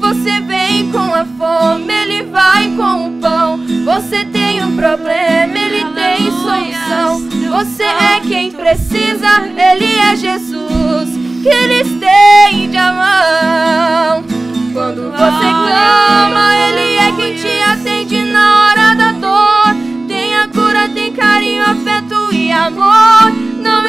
Você vem com a fome, ele vai com o pão. Você tem um problema, ele tem solução. Você é quem precisa, ele é Jesus que lhe estende a mão. Quando você clama, Ele é quem te atende na hora da dor. Tem a cura, tem carinho, afeto e amor. Não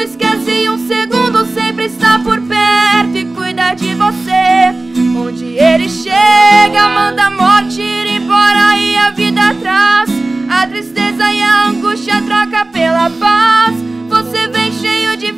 esquece um segundo, sempre está por perto e cuida de você. Onde Ele chega, manda a morte ir embora e a vida traz. A tristeza e a angústia troca pela paz. Você vem cheio de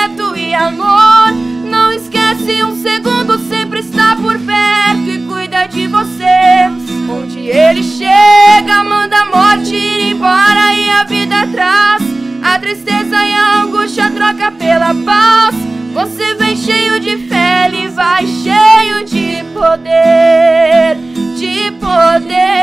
afeto e amor. Não esquece um segundo, sempre está por perto e cuida de você. Onde Ele chega, manda a morte ir embora e a vida traz. A tristeza e a angústia troca pela paz. Você vem cheio de fé, Ele vai cheio de poder, de poder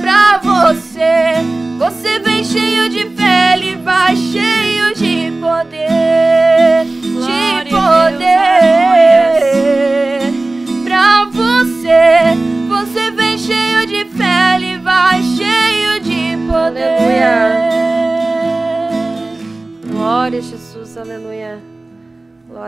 pra você. Você vem cheio de fé, ele vai cheio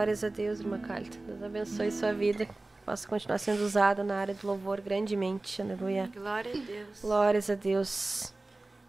Glórias a Deus, irmã Cálita. Deus abençoe sua vida. Possa continuar sendo usada na área do louvor grandemente, aleluia. Glória a Deus. Glórias a Deus.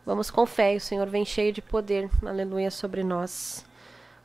Vamos com fé, o Senhor vem cheio de poder, aleluia, sobre nós.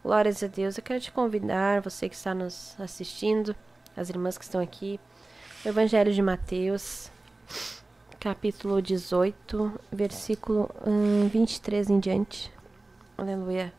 Glórias a Deus. Eu quero te convidar, você que está nos assistindo, as irmãs que estão aqui. Evangelho de Mateus, capítulo 18, versículo hum, 23 em diante. Aleluia.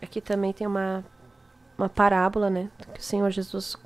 Aqui também tem uma, uma parábola, né? Que o Senhor Jesus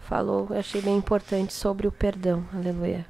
falou, eu achei bem importante sobre o perdão. Aleluia.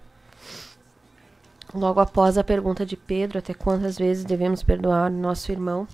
Logo após a pergunta de Pedro, até quantas vezes devemos perdoar nosso irmão?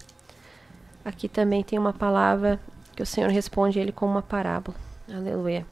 Aqui também tem uma palavra que o Senhor responde ele com uma parábola. Aleluia.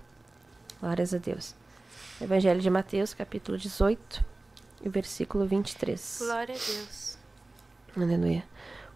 Glórias a Deus. Evangelho de Mateus, capítulo 18, e versículo 23. Glória a Deus. Aleluia.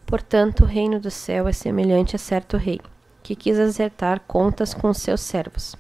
Portanto, o reino do céu é semelhante a certo rei, que quis acertar contas com seus servos.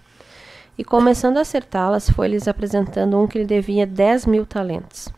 E começando a acertá-las, foi-lhes apresentando um que lhe devia dez mil talentos.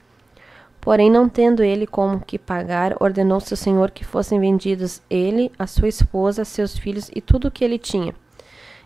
Porém, não tendo ele como que pagar, ordenou seu senhor que fossem vendidos ele, a sua esposa, seus filhos e tudo o que ele tinha,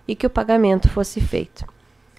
e que o pagamento fosse feito.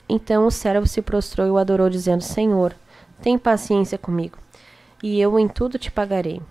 Então o servo se prostrou e o adorou, dizendo: Senhor, tem paciência comigo, e eu em tudo te pagarei.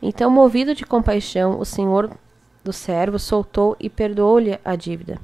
Então, movido de compaixão, o senhor do servo soltou e perdoou-lhe a dívida.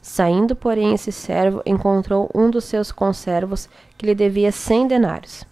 Saindo, porém, esse servo encontrou um dos seus conservos que lhe devia cem denários.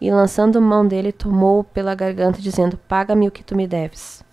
E lançando mão dele, tomou-o pela garganta, dizendo: Paga-me o que tu me deves.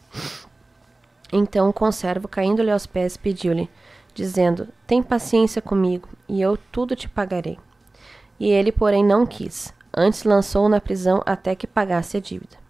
Então o conservo, caindo-lhe aos pés, pediu-lhe: dizendo: Tem paciência comigo, e eu tudo te pagarei. E ele, porém, não quis, antes lançou-o na prisão até que pagasse a dívida.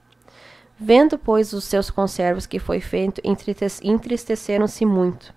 Vendo, pois, os seus conservos que foi feito, entristeceram-se muito,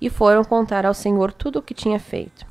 e foram contar ao Senhor tudo o que tinha feito.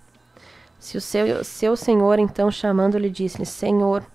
Se o seu, seu senhor, então, chamando-lhe, disse-lhe: Senhor,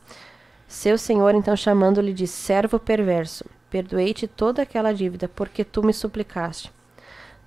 seu senhor, então, chamando-lhe, disse: Servo perverso, perdoei-te toda aquela dívida, porque tu me suplicaste.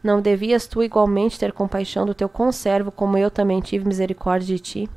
Não devias tu igualmente ter compaixão do teu conservo, como eu também tive misericórdia de ti?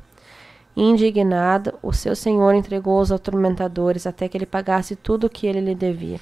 Indignado, o seu senhor entregou aos atormentadores até que ele pagasse tudo o que ele lhe devia.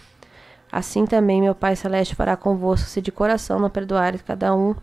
Assim também meu Pai Celeste fará convosco, se de coração não perdoares cada um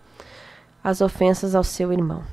as ofensas ao seu irmão.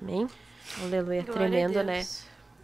Amém? Aleluia. Glória Tremendo, né?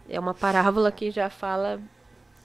É uma parábola que já fala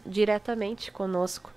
diretamente conosco.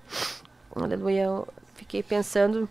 Aleluia. Eu fiquei pensando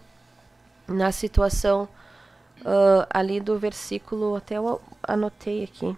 na situação uh, ali do versículo, até eu anotei aqui,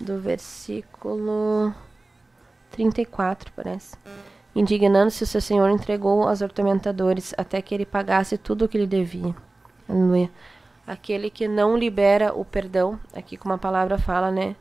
do versículo 34, parece. Indignando-se, o seu senhor entregou aos atormentadores até que ele pagasse tudo o que lhe devia. Aleluia. Aquele que não libera o perdão, aqui como a palavra fala, né?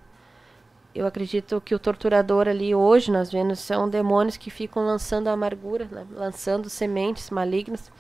Eu acredito que o torturador ali hoje, nós vemos, são demônios que ficam lançando amargura, né? lançando sementes malignas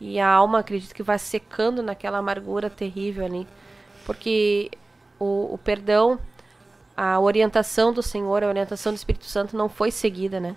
e a alma, acredito que vai secando naquela amargura terrível ali. Porque o, o perdão, a orientação do Senhor, a orientação do Espírito Santo não foi seguida, né?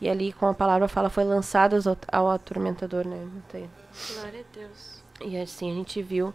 E ali, como a palavra fala, foi lançado ao, atormentador, né? Glória a Deus. E assim a gente viu.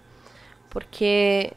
Porque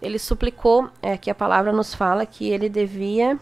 ele suplicou, é que a palavra nos fala que ele devia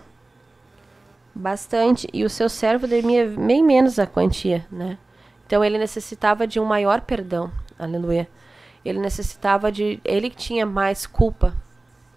bastante. E o seu servo devia bem menos a quantia, né? Então ele necessitava de um maior perdão. Aleluia. Ele necessitava de. Ele tinha mais culpa.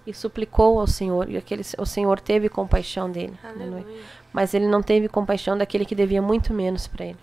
E suplicou ao Senhor. E aquele, o Senhor teve compaixão dele. Aleluia. Aleluia. Mas ele não teve compaixão daquele que devia muito menos para ele.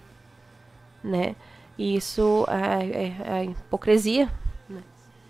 Né? E isso é, é, é hipocrisia. Né?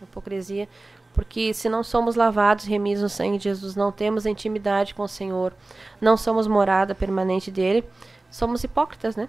Hipocrisia. Porque se não somos lavados, remidos no sangue de Jesus, não temos intimidade com o Senhor, não somos morada permanente dele, somos hipócritas, né?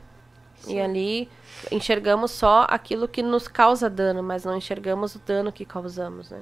Sim. E ali enxergamos só aquilo que nos causa dano, mas não enxergamos o dano que causamos, né?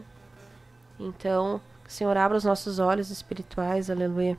Então, o Senhor abra os nossos olhos espirituais, aleluia.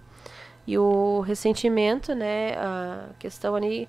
E o ressentimento, né? A questão ali,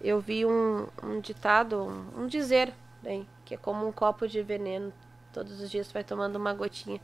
eu vi um, um ditado, um, um dizer, né, que é como um copo de veneno. Todos os dias tu vai tomando uma gotinha.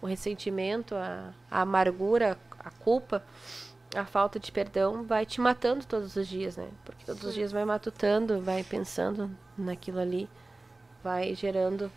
O ressentimento, a, a amargura, a culpa, a falta de perdão vai te matando todos os dias, né? Porque todos Sim. os dias vai matutando, vai pensando naquilo ali, vai gerando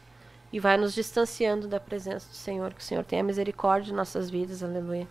e vai nos distanciando da presença do Senhor. Que o Senhor tenha misericórdia de nossas vidas, aleluia.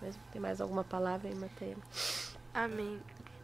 Mas tem mais alguma palavra aí, Mateus? Amém.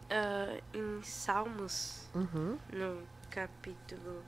Uh, em Salmos, uhum. no capítulo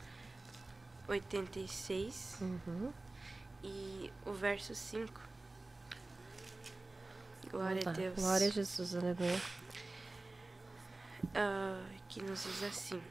86, uhum. e o verso 5 Glória a Deus. Glória a Jesus, aleluia. Uh, que nos diz assim: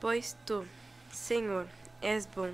Pois tu, Senhor, és bom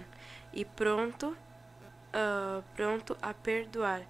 e pronto, uh, pronto a perdoar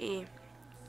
e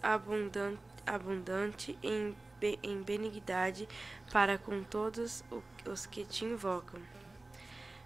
abundante, abundante em, em benignidade para com todos os que te invocam.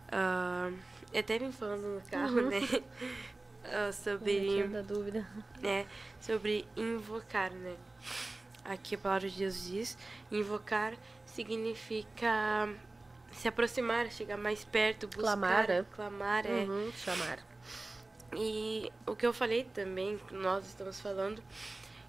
Uh, até me falando no carro, uhum. né? Uh, sobre. Da dúvida. Né, sobre invocar, né? Aqui a palavra de Deus diz: invocar significa se aproximar, chegar mais perto, buscar. Clamar, né? Clamar, é. Uhum, chamar. E o que eu falei também, nós estamos falando,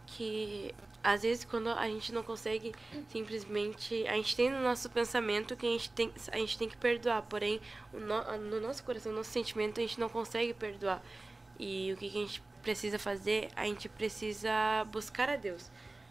que às vezes quando a gente não consegue simplesmente a gente tem no nosso pensamento que a gente tem a gente tem que perdoar porém no, no nosso coração no nosso sentimento a gente não consegue perdoar e o que, que a gente precisa fazer a gente precisa buscar a Deus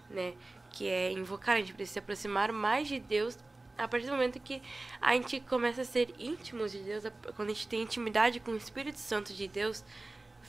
né que é invocar a gente precisa se aproximar mais de Deus a partir do momento que a gente começa a ser íntimos de Deus quando a gente tem intimidade com o Espírito Santo de Deus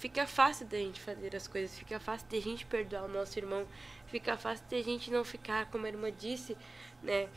fica fácil da gente fazer as coisas, fica fácil de a gente perdoar o nosso irmão, fica fácil de a gente não ficar, como a irmã disse, né?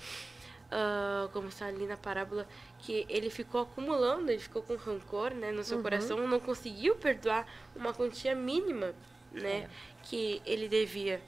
Uh, como está ali na parábola, que ele ficou acumulando, ele ficou com rancor né, no seu uhum. coração, não conseguiu perdoar uma quantia mínima né, é. que ele devia.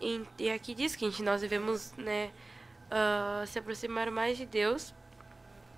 E, e, aqui diz que a gente, nós devemos né, uh, se aproximar mais de Deus,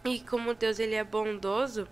e como Deus ele é bondoso,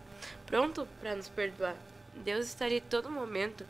pronto para nos perdoar. Deus estaria em todo momento,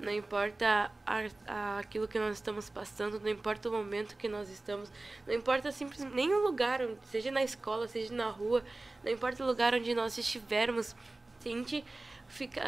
não importa a, a, aquilo que nós estamos passando, não importa o momento que nós estamos, não importa simplesmente o lugar, seja na escola, seja na rua, não importa o lugar onde nós estivermos, se a gente, fica,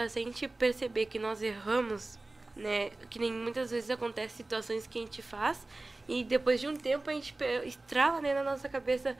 perceber que nós erramos, né, que nem muitas vezes acontece situações que a gente faz e depois de um tempo a gente estrala né, na nossa cabeça,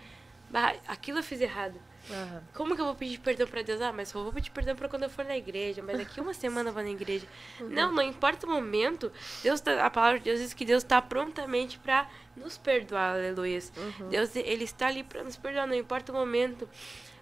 aquilo eu fiz errado Uhum. Como que eu vou pedir perdão para Deus? Ah, mas eu vou pedir perdão para quando eu for na igreja, mas daqui uma semana eu vou na igreja. Uhum. Não, não importa o momento. Deus tá, a palavra de Deus diz que Deus está prontamente para nos perdoar, aleluia. Uhum. Deus ele está ali para nos perdoar, não importa o momento.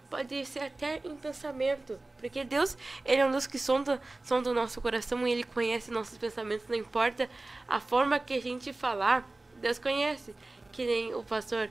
Pode ser até em pensamento, porque Deus, ele é um Deus que sonda, sonda o nosso coração e ele conhece nossos pensamentos, não importa a forma que a gente falar, Deus conhece. Que nem o pastor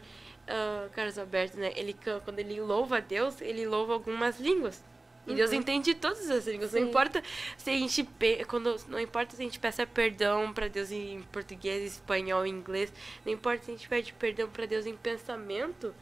uh, Carlos Alberto, né? Ele, quando ele louva a Deus, ele louva algumas línguas. E uhum. Deus entende todas as línguas. Sim. Não importa se a gente quando não importa se a gente peça perdão para Deus em português, espanhol, inglês, não importa se a gente pede perdão para Deus em pensamento.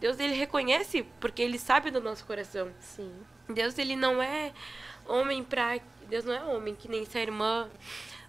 Deus ele reconhece porque ele sabe do nosso coração. Sim. Deus ele não é homem para Deus não é homem que nem se a irmã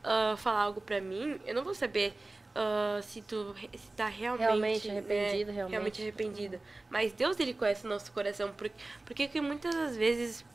uh, falar algo para mim, eu não vou saber uh, se tu está realmente, realmente arrependida, né, realmente. realmente arrependida. Mas Deus ele conhece o nosso coração, porque porque que muitas das vezes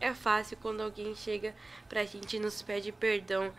é fácil quando alguém chega pra gente e nos pede perdão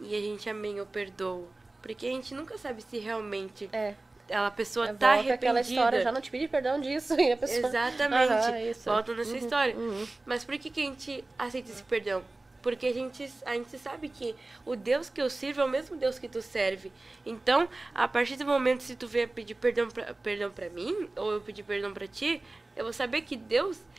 e a gente amém ou perdoa. Porque a gente nunca sabe se realmente é. a pessoa é, tá arrependida. aquela história, já não te pedi perdão disso. E a pessoa... Exatamente. Volta nessa uhum, história. Uhum. Mas por que, que a gente aceita esse perdão? Porque a gente, a gente sabe que o Deus que eu sirvo é o mesmo Deus que tu serve. Então, a partir do momento se tu vier pedir perdão pra, perdão pra mim, ou eu pedir perdão pra ti, eu vou saber que Deus,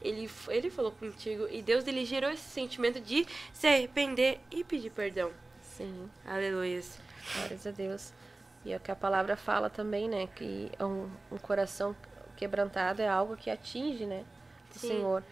ele, ele falou contigo. E Deus, ele gerou esse sentimento de se arrepender e pedir perdão. Sim. Aleluia. Glórias a Deus. E é o que a palavra fala também, né? Que um, um coração quebrantado é algo que atinge, né? Sim. Senhor.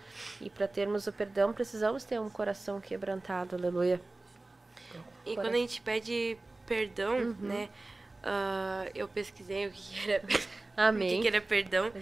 E para termos o perdão, precisamos ter um coração quebrantado, aleluia. E quando a gente pede perdão, uhum. né? Uh, eu pesquisei o que era, Amém. o que era perdão.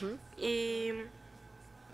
Uhum. E,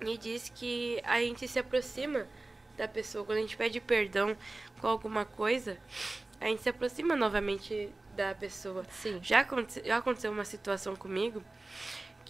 e diz que a gente se aproxima da pessoa. Quando a gente pede perdão com alguma coisa, a gente se aproxima novamente da pessoa. Sim. Já, aconte, já aconteceu uma situação comigo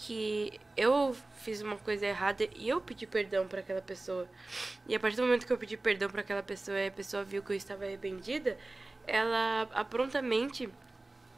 que eu fiz uma coisa errada e eu pedi perdão para aquela pessoa. E a partir do momento que eu pedi perdão para aquela pessoa e a pessoa viu que eu estava arrependida, ela prontamente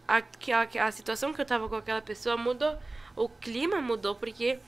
a, a, a situação que eu estava com aquela pessoa mudou, o clima mudou porque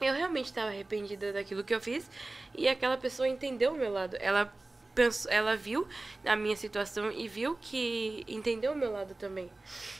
eu realmente estava arrependida daquilo que eu fiz e aquela pessoa entendeu o meu lado. Ela pensou, ela viu a minha situação e viu que entendeu o meu lado também.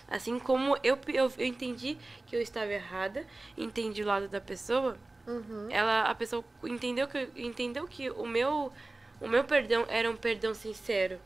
Assim como eu, eu, eu entendi que eu estava errada, entendi o lado da pessoa, uhum. ela a pessoa entendeu que entendeu que o meu o meu perdão era um perdão sincero.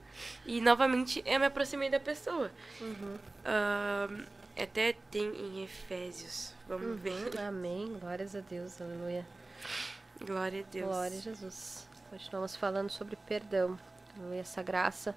E novamente eu me aproximei da pessoa. Uhum. Uh, até tem em Efésios. Vamos uhum. ver. Amém. Glórias a Deus. Aleluia. Glória a Deus. Glória a Jesus. Continuamos falando sobre perdão. Aleluia. Essa graça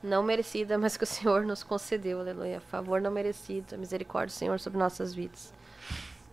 não merecida, mas que o Senhor nos concedeu. Aleluia. Favor não merecido. A misericórdia do Senhor sobre nossas vidas.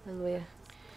Aleluia.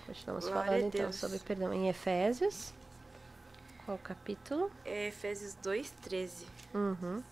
Continuamos Glória falando então sobre perdão em Efésios. Qual capítulo? É Efésios 2, 13. Uhum.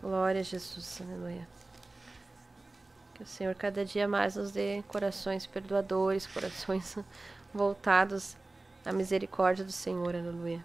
Glória a Jesus, aleluia. Que o Senhor cada dia mais nos dê corações perdoadores, corações voltados à misericórdia do Senhor, aleluia.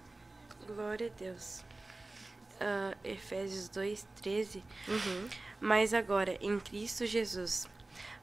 Glória a Deus. Ah, Efésios 2, 13. Uhum. Mas agora, em Cristo Jesus,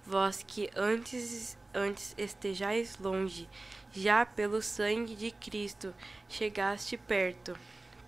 vós que antes, antes estejais longe, já pelo sangue de Cristo chegaste perto,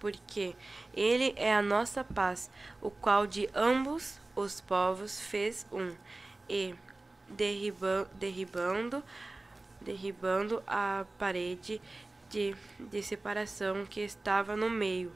porque Ele é a nossa paz, o qual de ambos os povos fez um, e derriba, derribando, derribando a parede de, de separação que estava no meio.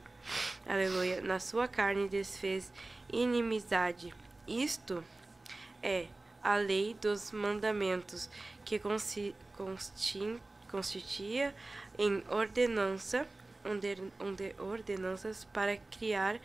Aleluia. Na sua carne desfez inimizade. Isto é a lei dos mandamentos que consi- consti- constituía em ordenança, ordenanças para criar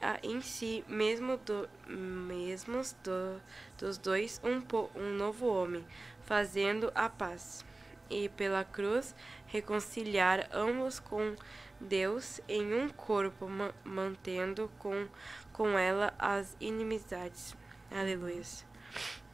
ah, em si mesmo do, mesmos do, dos dois um, um novo homem, fazendo a paz, e pela cruz reconciliar ambos com Deus em um corpo, ma- mantendo com, com ela as inimizades. Aleluia.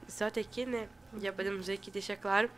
Só até aqui, né? Já podemos ver que deixa claro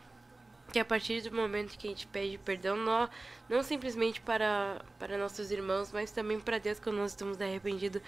que a partir do momento que a gente pede perdão, não, não simplesmente para, para nossos irmãos, mas também para Deus, quando nós estamos arrependidos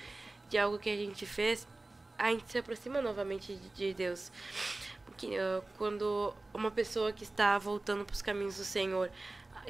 de algo que a gente fez, a gente se aproxima novamente de, de Deus. Que, ah, quando uma pessoa que está voltando para os caminhos do Senhor,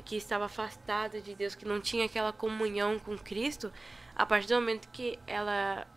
que estava afastada de Deus, que não tinha aquela comunhão com Cristo, a partir do momento que ela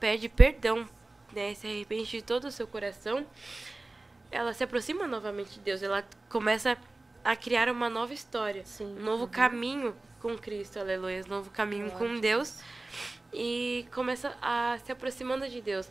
pede perdão, né, se arrepende de todo o seu coração, ela se aproxima novamente de Deus, ela começa a criar uma nova história, Sim. um novo caminho com Cristo, aleluia, um novo caminho Glória com Deus e começa a se aproximando de Deus.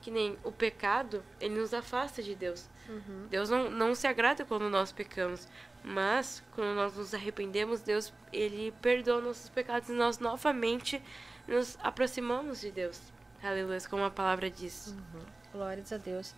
Que nem o pecado, ele nos afasta de Deus. Uhum. Deus não, não se agrada quando nós pecamos, mas quando nós nos arrependemos, Deus ele perdoa nossos pecados e nós novamente nos aproximamos de Deus. Aleluia, como a palavra diz. Glórias a Deus.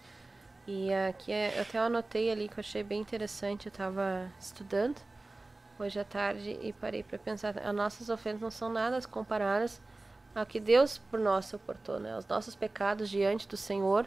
E aqui é- eu até anotei ali que eu achei bem interessante. Eu estava estudando hoje à tarde e parei para pensar. As nossas ofensas não são nada comparadas ao que Deus por nós suportou, né? Os nossos pecados diante do Senhor.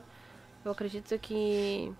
Eu acredito que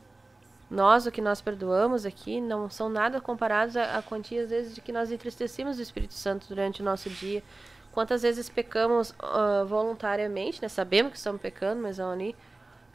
nós, o que nós perdoamos aqui, não são nada comparados à, quantia, às vezes, de que nós entristecemos o Espírito Santo durante o nosso dia. Quantas vezes pecamos ah, voluntariamente, né? Sabemos que estamos pecando, mas ali.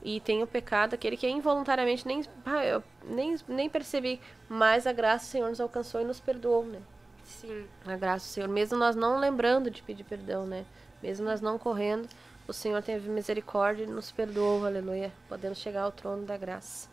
E tem o pecado, aquele que é involuntariamente nem, ah, eu nem, nem percebi, mas a graça do Senhor nos alcançou e nos perdoou, né? Sim, A graça do Senhor, mesmo nós não lembrando de pedir perdão, né? Mesmo nós não correndo, o Senhor teve misericórdia e nos perdoou, aleluia. Podemos chegar ao trono da graça.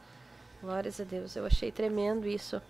Glórias a Deus. Eu achei tremendo isso.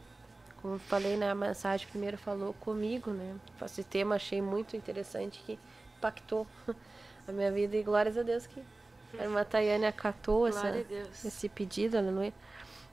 Como falei na mensagem, primeiro falou comigo, né? Esse tema achei muito interessante que impactou a minha vida e glórias a Deus que a irmã Tayane acatou essa, esse pedido, aleluia.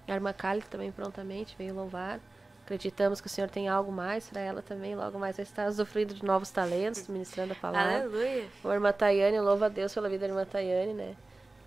A irmã Kali também prontamente veio louvar. Acreditamos que o Senhor tem algo mais para ela também. Logo mais vai estar usufruindo de novos talentos, ministrando a palavra. Aleluia. A irmã Tayane, louva a Deus pela vida da irmã Tayane, né?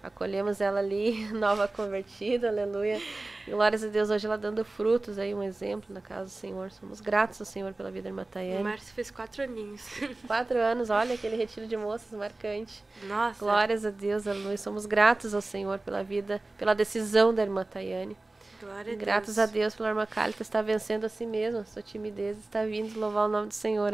Acolhemos ela ali, nova convertida, aleluia. Glórias a Deus, hoje ela dando frutos aí, um exemplo na casa do Senhor. Somos gratos ao Senhor pela vida da irmã O Tayane. Márcio fez quatro aninhos. Quatro anos, olha aquele retiro de moças marcante. Nossa. Glórias a Deus, aleluia. Somos gratos ao Senhor pela vida, pela decisão da irmã Tayane. Glória a Gratos Deus. a Deus pela irmã Cálita estar vencendo a si mesma, sua timidez está vindo louvar o nome do Senhor,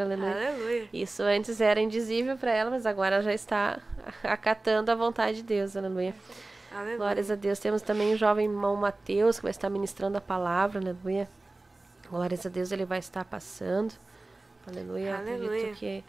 aleluia. Aleluia. Isso antes era indizível para ela, mas agora ela já está acatando a vontade de Deus, aleluia. Aleluia. Glórias a Deus. Temos também o jovem irmão Mateus, que vai estar ministrando a palavra, aleluia. Glórias a Deus, ele vai estar passando. Aleluia. Aleluia. Acredito que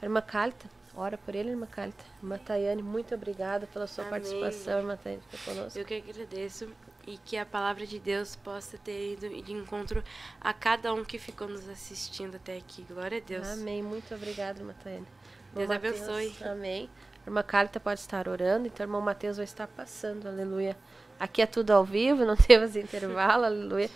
a irmã Cálita, ora por ele, irmã Cálita. Irmã Tayane, muito obrigada pela sua Amém. participação, irmã Tayane, conosco. Eu que agradeço e que a palavra de Deus possa ter ido de encontro a cada um que ficou nos assistindo até aqui. Glória a Deus. Amém. Muito obrigada, irmã Tayane. Deus Mateus, abençoe. Amém. A irmã Cálita pode estar orando, então o irmão Mateus vai estar passando, aleluia. Aqui é tudo ao vivo, não temos intervalo, aleluia.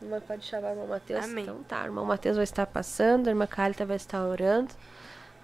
Irmã, pode chamar o irmão Mateus? Amém. Então tá, o irmão Mateus vai estar passando, a irmã Cálita vai estar orando.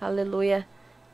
Aleluia.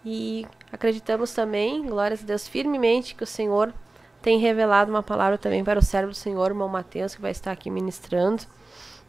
E acreditamos também, glórias a Deus, firmemente que o Senhor tem revelado uma palavra também para o servo do Senhor, irmão Mateus, que vai estar aqui ministrando.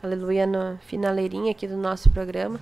Aleluia, na finaleirinha aqui do nosso programa.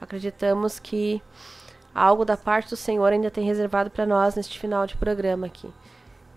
Acreditamos que algo da parte do Senhor ainda tem reservado para nós neste final de programa aqui.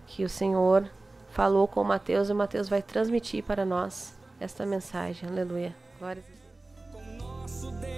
Que o Senhor falou com o Mateus e o Mateus vai transmitir para nós esta mensagem. Aleluia. Glórias a Deus.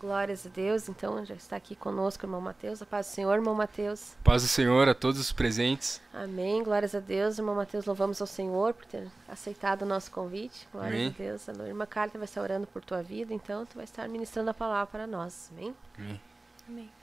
Glórias a Deus, então já está aqui conosco, irmão Mateus. A paz do Senhor, irmão Mateus. Paz do Senhor a todos os presentes. Amém. Glórias a Deus, irmão Mateus. Louvamos ao Senhor por ter aceitado o nosso convite. Glórias Amém. a Deus. A irmã Carta vai estar orando por tua vida, então tu vai estar ministrando a palavra para nós. Amém. Amém. Amém.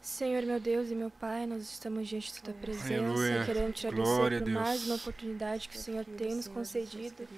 Senhor, meu Deus e meu Pai, nós estamos diante da tua presença. Aleluia. Queremos te agradecer por mais uma oportunidade que o Senhor tem nos concedido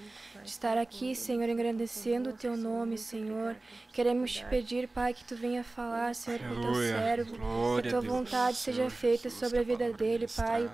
de estar aqui, Senhor, engrandecendo o teu nome, Senhor. Queremos te pedir, Pai, que tu venha falar, Senhor, com o teu servo. Que a tua vontade seja feita sobre a vida dele, Pai.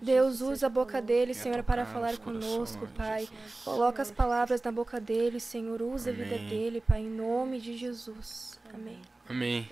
Deus usa a boca dele, Senhor, para falar conosco, Pai. Coloca as palavras na boca dele, Senhor. Usa a vida dele, Pai, em nome de Jesus. Amém. Amém.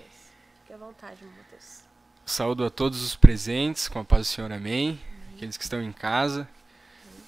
Fique à vontade, meu Deus. Saúdo a todos os presentes, com a paz do Senhor, amém. amém. Aqueles que estão em casa. Amém.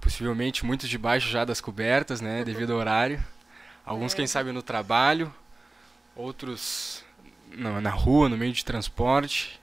Possivelmente muitos debaixo já das cobertas, né, devido ao horário. Alguns, é. quem sabe, no trabalho. Outros na, na rua, no meio de transporte.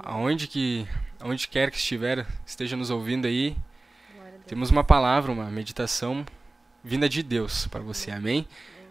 Aonde que, aonde quer que estiver, esteja nos ouvindo aí. Temos uma palavra, uma meditação vinda de Deus para você, amém?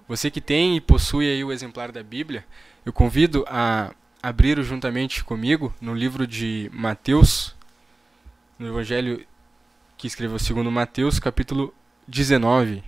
Você que tem e possui aí o exemplar da Bíblia, eu convido a abrir juntamente comigo no livro de Mateus, no Evangelho que escreveu segundo Mateus, capítulo 19.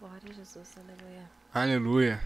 Glória a Jesus, aleluia. Aleluia.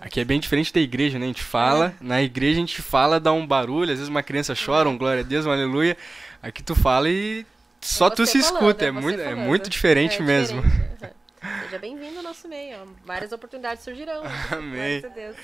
Aqui é bem diferente da igreja, né? A gente fala, é. na igreja a gente fala, dá um barulho, às vezes uma criança chora, um glória a Deus, um aleluia. Aqui tu fala e só é tu se falando, escuta, é, é muito, é muito diferente é mesmo. Diferente. Seja bem-vindo ao nosso meio, várias oportunidades surgirão. Amém. A Deus.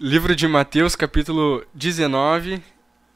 Livro de Mateus, capítulo 19,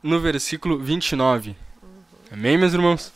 no versículo 29. Uhum. Amém, meus irmãos?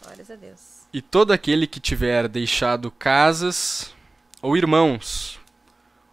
Glórias a Deus. E todo aquele que tiver deixado casas, ou irmãos,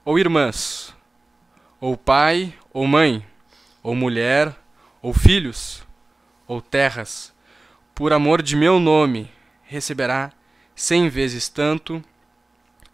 ou irmãs, ou pai, ou mãe, ou mulher, ou filhos, ou terras, por amor de meu nome, receberá cem vezes tanto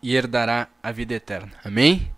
e herdará a vida eterna. Amém?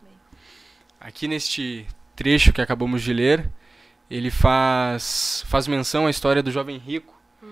Aqui neste trecho que acabamos de ler, ele faz, faz menção à história do jovem rico. Uhum.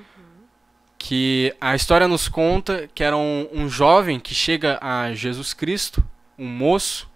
Que a história nos conta que era um, um jovem que chega a Jesus Cristo, um moço,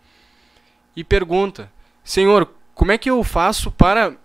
e pergunta: Senhor, como é que eu faço para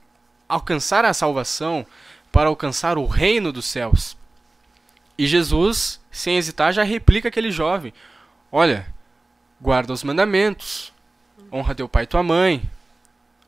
alcançar a salvação, para alcançar o reino dos céus? E Jesus, sem hesitar, já replica aquele jovem: Olha, guarda os mandamentos, honra teu pai e tua mãe,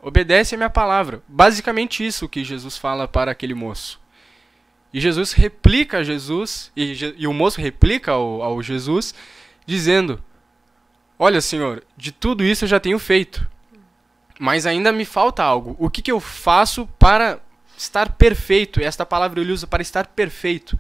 obedece a minha palavra. Basicamente isso que Jesus fala para aquele moço. E Jesus replica Jesus, e, e o moço replica ao, ao Jesus, dizendo: Olha, Senhor, de tudo isso eu já tenho feito, mas ainda me falta algo. O que, que eu faço para estar perfeito? Esta palavra ele usa para estar perfeito.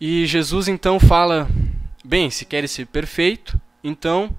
E Jesus então fala: Bem, se queres ser perfeito, então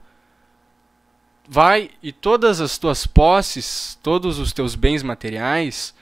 vai e todas as tuas posses, todos os teus bens materiais,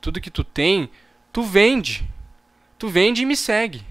tudo que tu tem, tu vende. Tu vende e me segue.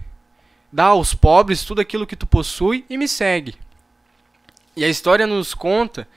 Dá aos pobres tudo aquilo que tu possui e me segue. E a história nos conta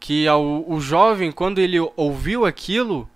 que ao, o jovem, quando ele ouviu aquilo,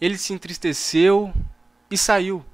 ele se entristeceu e saiu.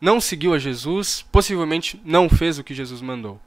Não seguiu a Jesus, possivelmente não fez o que Jesus mandou.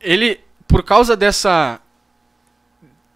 Ele por causa dessa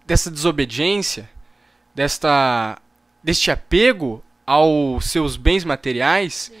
dessa desobediência, desta deste apego aos seus bens materiais,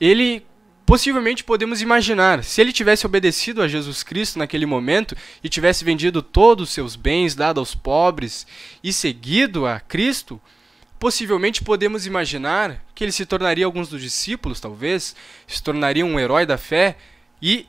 ele possivelmente podemos imaginar, se ele tivesse obedecido a Jesus Cristo naquele momento e tivesse vendido todos os seus bens, dado aos pobres e seguido a Cristo, possivelmente podemos imaginar que ele se tornaria alguns dos discípulos, talvez, se tornaria um herói da fé e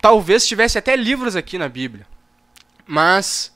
talvez tivesse até livros aqui na Bíblia. Mas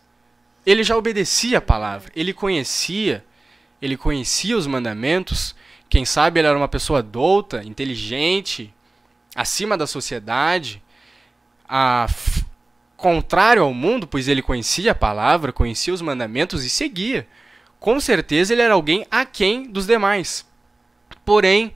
ele já obedecia a palavra, ele conhecia, ele conhecia os mandamentos, quem sabe ele era uma pessoa douta, inteligente, acima da sociedade, a contrário ao mundo, pois ele conhecia a palavra, conhecia os mandamentos e seguia. Com certeza ele era alguém aquém dos demais. Porém,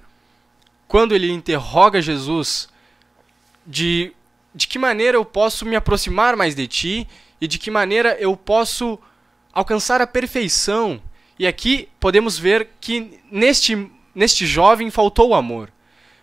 quando ele interroga Jesus de de que maneira eu posso me aproximar mais de ti e de que maneira eu posso alcançar a perfeição. E aqui podemos ver que neste, neste jovem faltou o amor,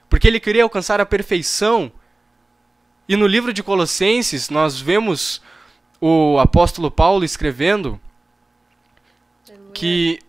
porque ele queria alcançar a perfeição. E no livro de Colossenses nós vemos o apóstolo Paulo escrevendo que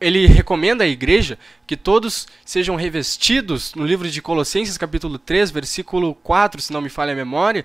ele recomenda à igreja que todos sejam revestidos, no livro de Colossenses, capítulo 3, versículo 4, se não me falha a memória,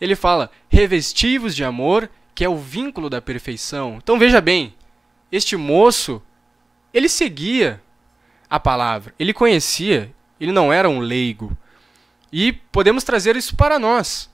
ele fala: revestivos de amor, que é o vínculo da perfeição. Então veja bem, este moço, ele seguia a palavra, ele conhecia, ele não era um leigo. E podemos trazer isso para nós.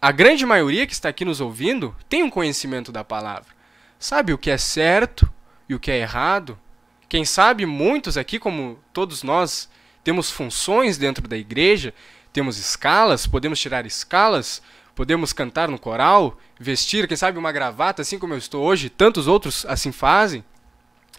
A grande maioria que está aqui nos ouvindo tem um conhecimento da palavra. Sabe o que é certo e o que é errado. Quem sabe muitos aqui, como todos nós, temos funções dentro da igreja, temos escalas, podemos tirar escalas, podemos cantar no coral, vestir, quem sabe, uma gravata, assim como eu estou hoje, tantos outros assim fazem.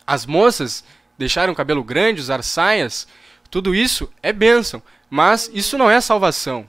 As moças deixaram o cabelo grande, usar saias, tudo isso é bênção, mas isso não é salvação.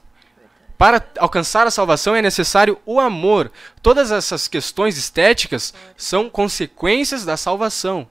Para alcançar a salvação é necessário o amor. Todas essas questões estéticas são consequências da salvação.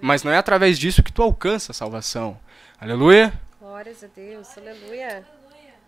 Mas não é através disso que tu alcança a salvação. Aleluia. Glórias a Deus. Aleluia.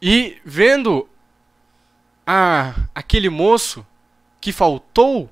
E vendo a, aquele moço que faltou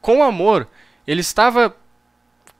com amor, ele estava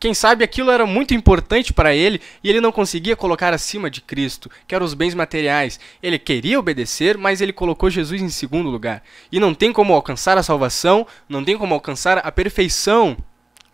quem sabe aquilo era muito importante para ele e ele não conseguia colocar acima de Cristo, que eram os bens materiais. Ele queria obedecer, mas ele colocou Jesus em segundo lugar. E não tem como alcançar a salvação, não tem como alcançar a perfeição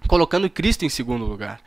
colocando Cristo em segundo lugar.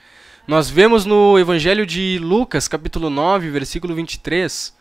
Nós vemos no Evangelho de Lucas, capítulo 9, versículo 23,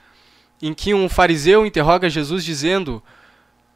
em que um fariseu interroga Jesus dizendo: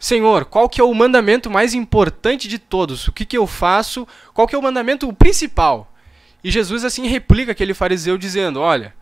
Senhor, qual que é o mandamento mais importante de todos? O que, que eu faço? Qual que é o mandamento principal? E Jesus assim replica aquele fariseu dizendo: Olha,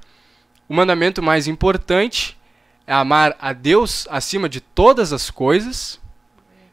o mandamento mais importante é amar a Deus acima de todas as coisas.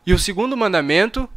E o segundo mandamento,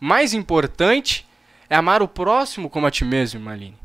mais importante, é amar o próximo como a ti mesmo, Maline.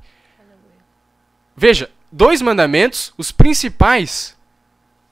Veja, dois mandamentos, os principais,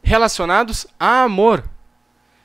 relacionados a amor.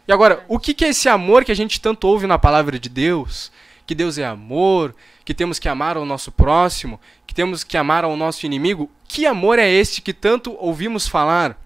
E agora, o que é esse amor que a gente tanto ouve na palavra de Deus? Que Deus é amor, que temos que amar ao nosso próximo, que temos que amar ao nosso inimigo, que amor é este que tanto ouvimos falar?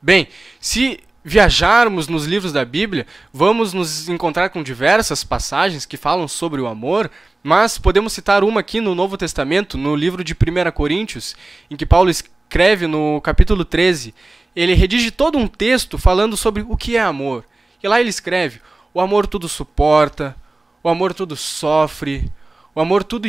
Bem, se viajarmos nos livros da Bíblia, vamos nos encontrar com diversas passagens que falam sobre o amor, mas podemos citar uma aqui no Novo Testamento, no livro de 1 Coríntios, em que Paulo escreve no capítulo 13. Ele redige todo um texto falando sobre o que é amor. E lá ele escreve: O amor tudo suporta, o amor tudo sofre, o amor tudo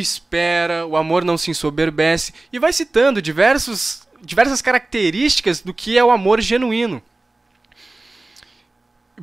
espera, o amor não se ensoberbece, e vai citando diversos, diversas características do que é o amor genuíno.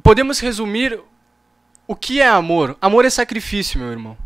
Podemos resumir o que é amor. Amor é sacrifício, meu irmão.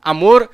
Amor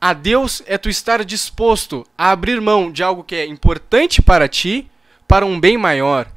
a Deus é tu estar disposto a abrir mão de algo que é importante para ti para um bem maior.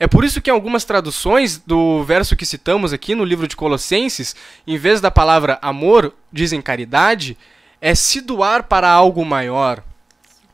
É por isso que em algumas traduções do verso que citamos aqui no livro de Colossenses, em vez da palavra amor, dizem caridade, é se doar para algo maior.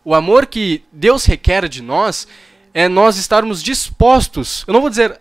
O amor que Deus requer de nós é nós estarmos dispostos, eu não vou dizer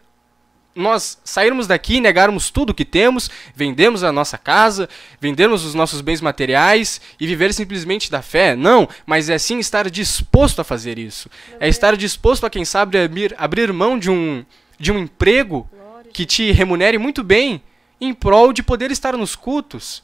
nós sairmos daqui negarmos tudo que temos, vendemos a nossa casa, vendemos os nossos bens materiais e viver simplesmente da fé. Não, mas é sim estar disposto a fazer isso. É estar disposto a, quem sabe, abrir, abrir mão de um, de um emprego que te remunere muito bem em prol de poder estar nos cultos.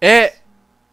É,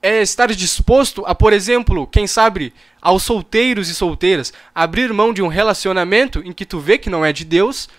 é estar disposto a, por exemplo, quem sabe, aos solteiros e solteiras, abrir mão de um relacionamento em que tu vê que não é de Deus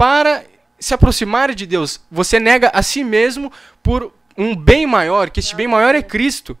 para se aproximar de Deus. Você nega a si mesmo por um bem maior, que esse bem maior é Cristo.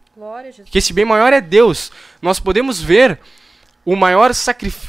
Que esse bem maior é Deus. Nós podemos ver o maior,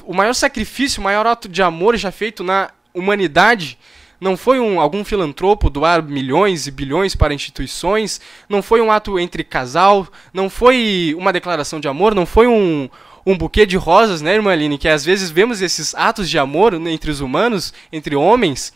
o maior sacrifício, o maior ato de amor já feito na humanidade não foi um, algum filantropo doar milhões e bilhões para instituições, não foi um ato entre casal, não foi uma declaração de amor, não foi um, um buquê de rosas, né, irmã Aline? Que às vezes vemos esses atos de amor entre os humanos, entre homens,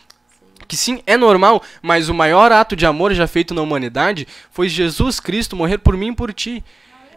que sim, é normal, mas o maior ato de amor já feito na humanidade foi Jesus Cristo morrer por mim e por ti.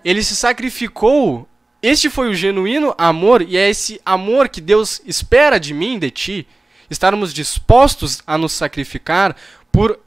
Ele se sacrificou. Este foi o genuíno amor e é esse amor que Deus espera de mim, de ti estarmos dispostos a nos sacrificar por,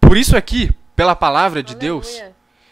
por isso aqui, pela palavra de Aleluia. Deus.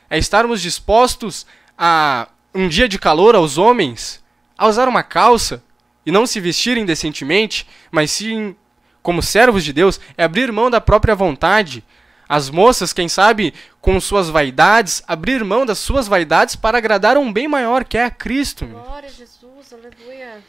É estarmos dispostos a, um dia de calor aos homens, a usar uma calça e não se vestirem decentemente, mas sim como servos de Deus, é abrir mão da própria vontade. As moças, quem sabe, com suas vaidades, abrir mão das suas vaidades para agradar um bem maior que é a Cristo. Glória a Jesus, aleluia.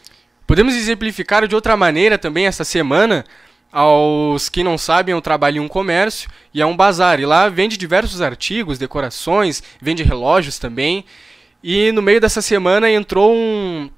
Podemos exemplificar de outra maneira também essa semana. Aos que não sabem, eu trabalho em um comércio e é um bazar. E lá vende diversos artigos, decorações, vende relógios também. E no meio dessa semana entrou um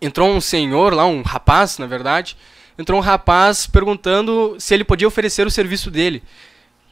entrou um senhor lá, um rapaz, na verdade, entrou um rapaz perguntando se ele podia oferecer o serviço dele.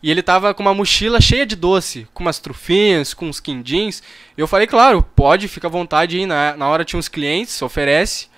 E ele estava com uma mochila cheia de doce, com umas trufinhas, com uns quindins. E eu falei, claro, pode, fica à vontade aí. Na, na hora tinha uns clientes, oferece.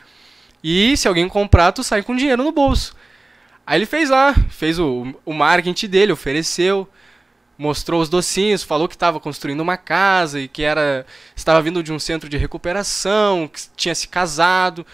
E se alguém comprar, tu sai com dinheiro no bolso. Aí ele fez lá, fez o, o marketing dele, ofereceu, mostrou os docinhos, falou que estava construindo uma casa e que era estava vindo de um centro de recuperação, que tinha se casado.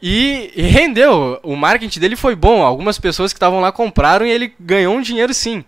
E, e rendeu, o marketing dele foi bom. Algumas pessoas que estavam lá compraram e ele ganhou um dinheiro sim.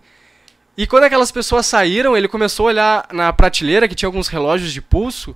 E quando aquelas pessoas saíram, ele começou a olhar na prateleira que tinha alguns relógios de pulso.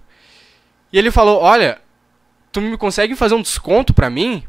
E ele falou: Olha, tu me consegue fazer um desconto para mim?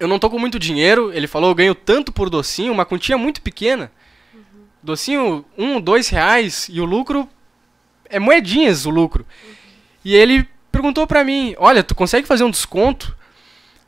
Eu não tô com muito dinheiro. Ele falou, eu ganho tanto por docinho, uma quantia muito pequena. Docinho, um, dois reais, e o lucro é moedinhas o lucro. E ele perguntou pra mim, olha, tu consegue fazer um desconto?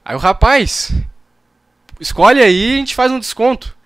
Aí o rapaz, escolhe aí e a gente faz um desconto.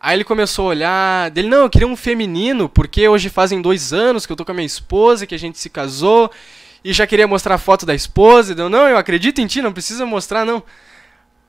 Aí ele começou a olhar, dele, não, eu queria um feminino, porque hoje fazem dois anos que eu tô com a minha esposa, que a gente se casou, e já queria mostrar a foto da esposa. Deu, não, eu acredito em ti, não precisa mostrar, não.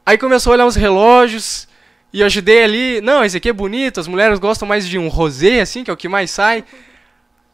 Aí começou a olhar os relógios. E eu ajudei ali. Não, esse aqui é bonito, as mulheres gostam mais de um rosé, assim, que é o que mais sai.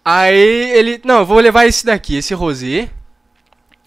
Aí ele, não, eu vou levar esse daqui, esse rosé.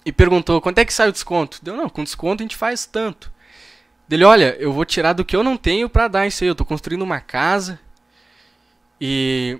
E perguntou, quanto é que sai o desconto? Deu, não, com desconto a gente faz tanto. Dele, olha, eu vou tirar do que eu não tenho para dar isso aí. Eu tô construindo uma casa. E,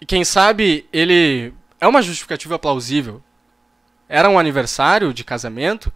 e quem sabe ele. É uma justificativa plausível. Era um aniversário de casamento,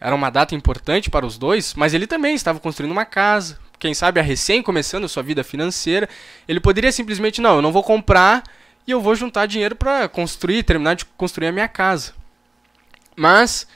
era uma data importante para os dois, mas ele também estava construindo uma casa. Quem sabe a recém começando a sua vida financeira, ele poderia simplesmente não, eu não vou comprar e eu vou juntar dinheiro para construir, terminar de construir a minha casa. Mas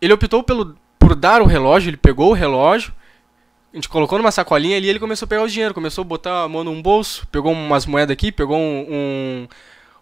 ele optou pelo, por dar o relógio, ele pegou o relógio, a gente colocou numa sacolinha ali e ele começou a pegar o dinheiro, começou a botar a mão num bolso, pegou umas moedas aqui, pegou um, um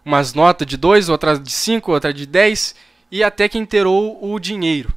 umas notas de 2, outras de 5, outra de 10, e até que inteirou o dinheiro.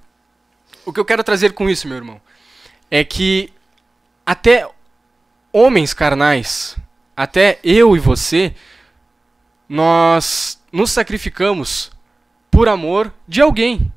O que eu quero trazer com isso, meu irmão, é que até homens carnais, até eu e você, nós nos sacrificamos por amor de alguém.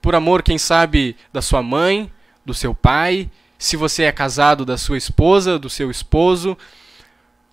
Por amor, quem sabe, da sua mãe, do seu pai, se você é casado, da sua esposa, do seu esposo,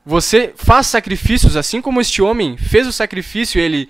você faz sacrifícios, assim como este homem fez o sacrifício, ele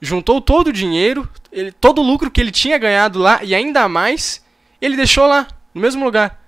juntou todo o dinheiro, ele, todo o lucro que ele tinha ganhado lá e ainda mais, ele deixou lá, no mesmo lugar.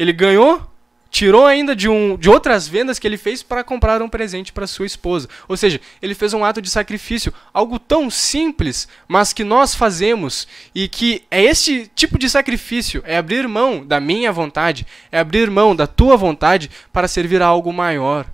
Ele ganhou, tirou ainda de, um, de outras vendas que ele fez para comprar um presente para sua esposa. Ou seja, ele fez um ato de sacrifício, algo tão simples, mas que nós fazemos e que é este tipo de sacrifício, é abrir mão da minha vontade, é abrir mão da tua vontade para servir a algo maior,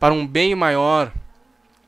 para um bem maior.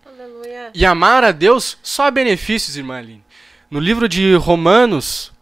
Aleluia. E amar a Deus só há benefícios, irmã Aline. No livro de Romanos,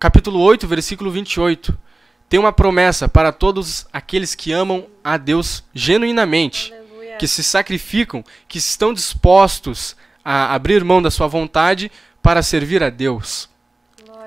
capítulo 8, versículo 28, tem uma promessa para todos aqueles que amam a Deus genuinamente. Aleluia. que se sacrificam, que estão dispostos a abrir mão da sua vontade para servir a Deus.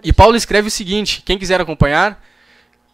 E Paulo escreve o seguinte: quem quiser acompanhar,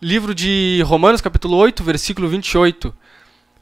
livro de Romanos, capítulo 8, versículo 28.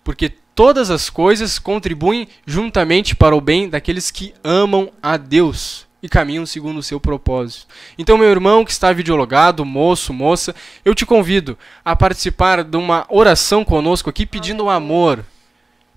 Porque todas as coisas contribuem juntamente para o bem daqueles que amam a Deus e caminham segundo o seu propósito. Então, meu irmão que está videologado, moço, moça, eu te convido a participar de uma oração conosco aqui pedindo um amor,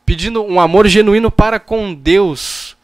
pedindo um amor genuíno para com Deus,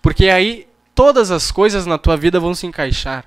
porque aí todas as coisas na tua vida vão se encaixar.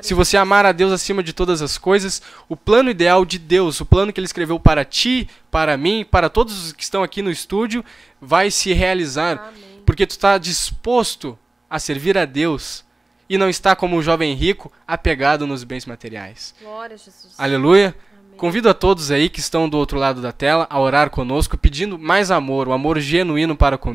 Se você amar a Deus acima de todas as coisas, o plano ideal de Deus, o plano que Ele escreveu para ti, para mim, para todos os que estão aqui no estúdio, vai se realizar. Amém. Porque tu está disposto a servir a Deus e não está como o jovem rico apegado nos bens materiais. Glória a Jesus. Aleluia. Amém. Convido a todos aí que estão do outro lado da tela a orar conosco, pedindo mais amor, o um amor genuíno para com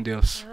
Deus.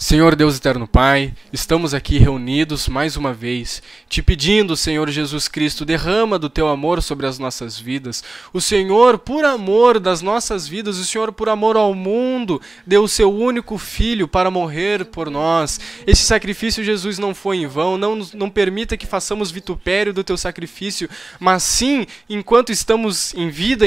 Senhor Deus eterno Pai, estamos aqui reunidos mais uma vez, te pedindo, Senhor Jesus Cristo, derrama do teu amor sobre as nossas vidas. O Senhor, por amor das nossas vidas, o Senhor, por amor ao mundo, deu o seu único filho para morrer por nós. Esse sacrifício, Jesus, não foi em vão. Não, não permita que façamos vitupério do teu sacrifício, mas sim, enquanto estamos em vida,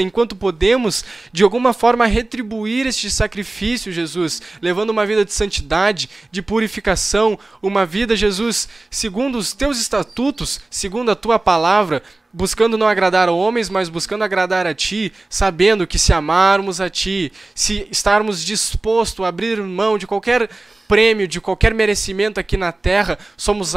enquanto podemos, de alguma forma retribuir este sacrifício, Jesus, levando uma vida de santidade de purificação, uma vida, Jesus, segundo os teus estatutos, segundo a tua palavra, buscando não agradar a homens, mas buscando agradar a ti, sabendo que se amarmos a ti, se estarmos dispostos a abrir mão de qualquer prêmio, de qualquer merecimento aqui na terra, somos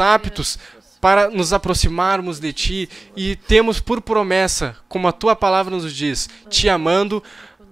aptos para nos aproximarmos de ti e temos por promessa, como a tua palavra nos diz, te amando,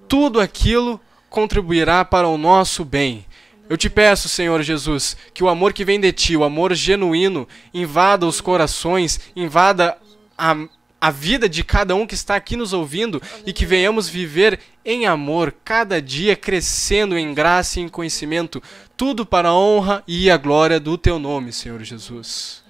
tudo aquilo contribuirá para o nosso bem. Eu te peço, Senhor Jesus, que o amor que vem de ti, o amor genuíno, invada os corações, invada a, a vida de cada um que está aqui nos ouvindo e que venhamos viver em amor, cada dia crescendo em graça e em conhecimento, tudo para a honra e a glória do teu nome, Senhor Jesus.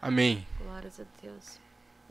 Amém.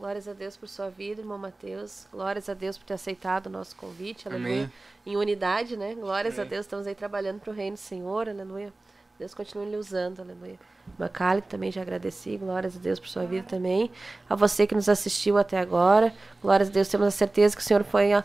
Glórias a Deus. Por sua vida, irmão Mateus. Glórias a Deus por ter aceitado o nosso convite. Aleluia. Amém em unidade, né? Glórias a Deus, estamos aí trabalhando para o reino do Senhor, aleluia. Deus continue lhe usando, aleluia. Macali, também já agradeci, glórias a Deus por sua vida também. A você que nos assistiu até agora, glórias a Deus, temos a certeza que o Senhor foi a,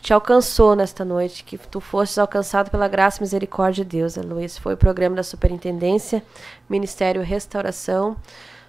te alcançou nesta noite, que tu fostes alcançado pela graça e misericórdia de Deus, aleluia. Esse foi o programa da Superintendência, Ministério Restauração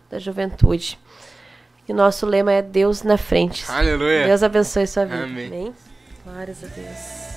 da Juventude. E o nosso lema é Deus na frente. Aleluia. Deus abençoe sua vida. Amém. Amém. Glórias a Deus.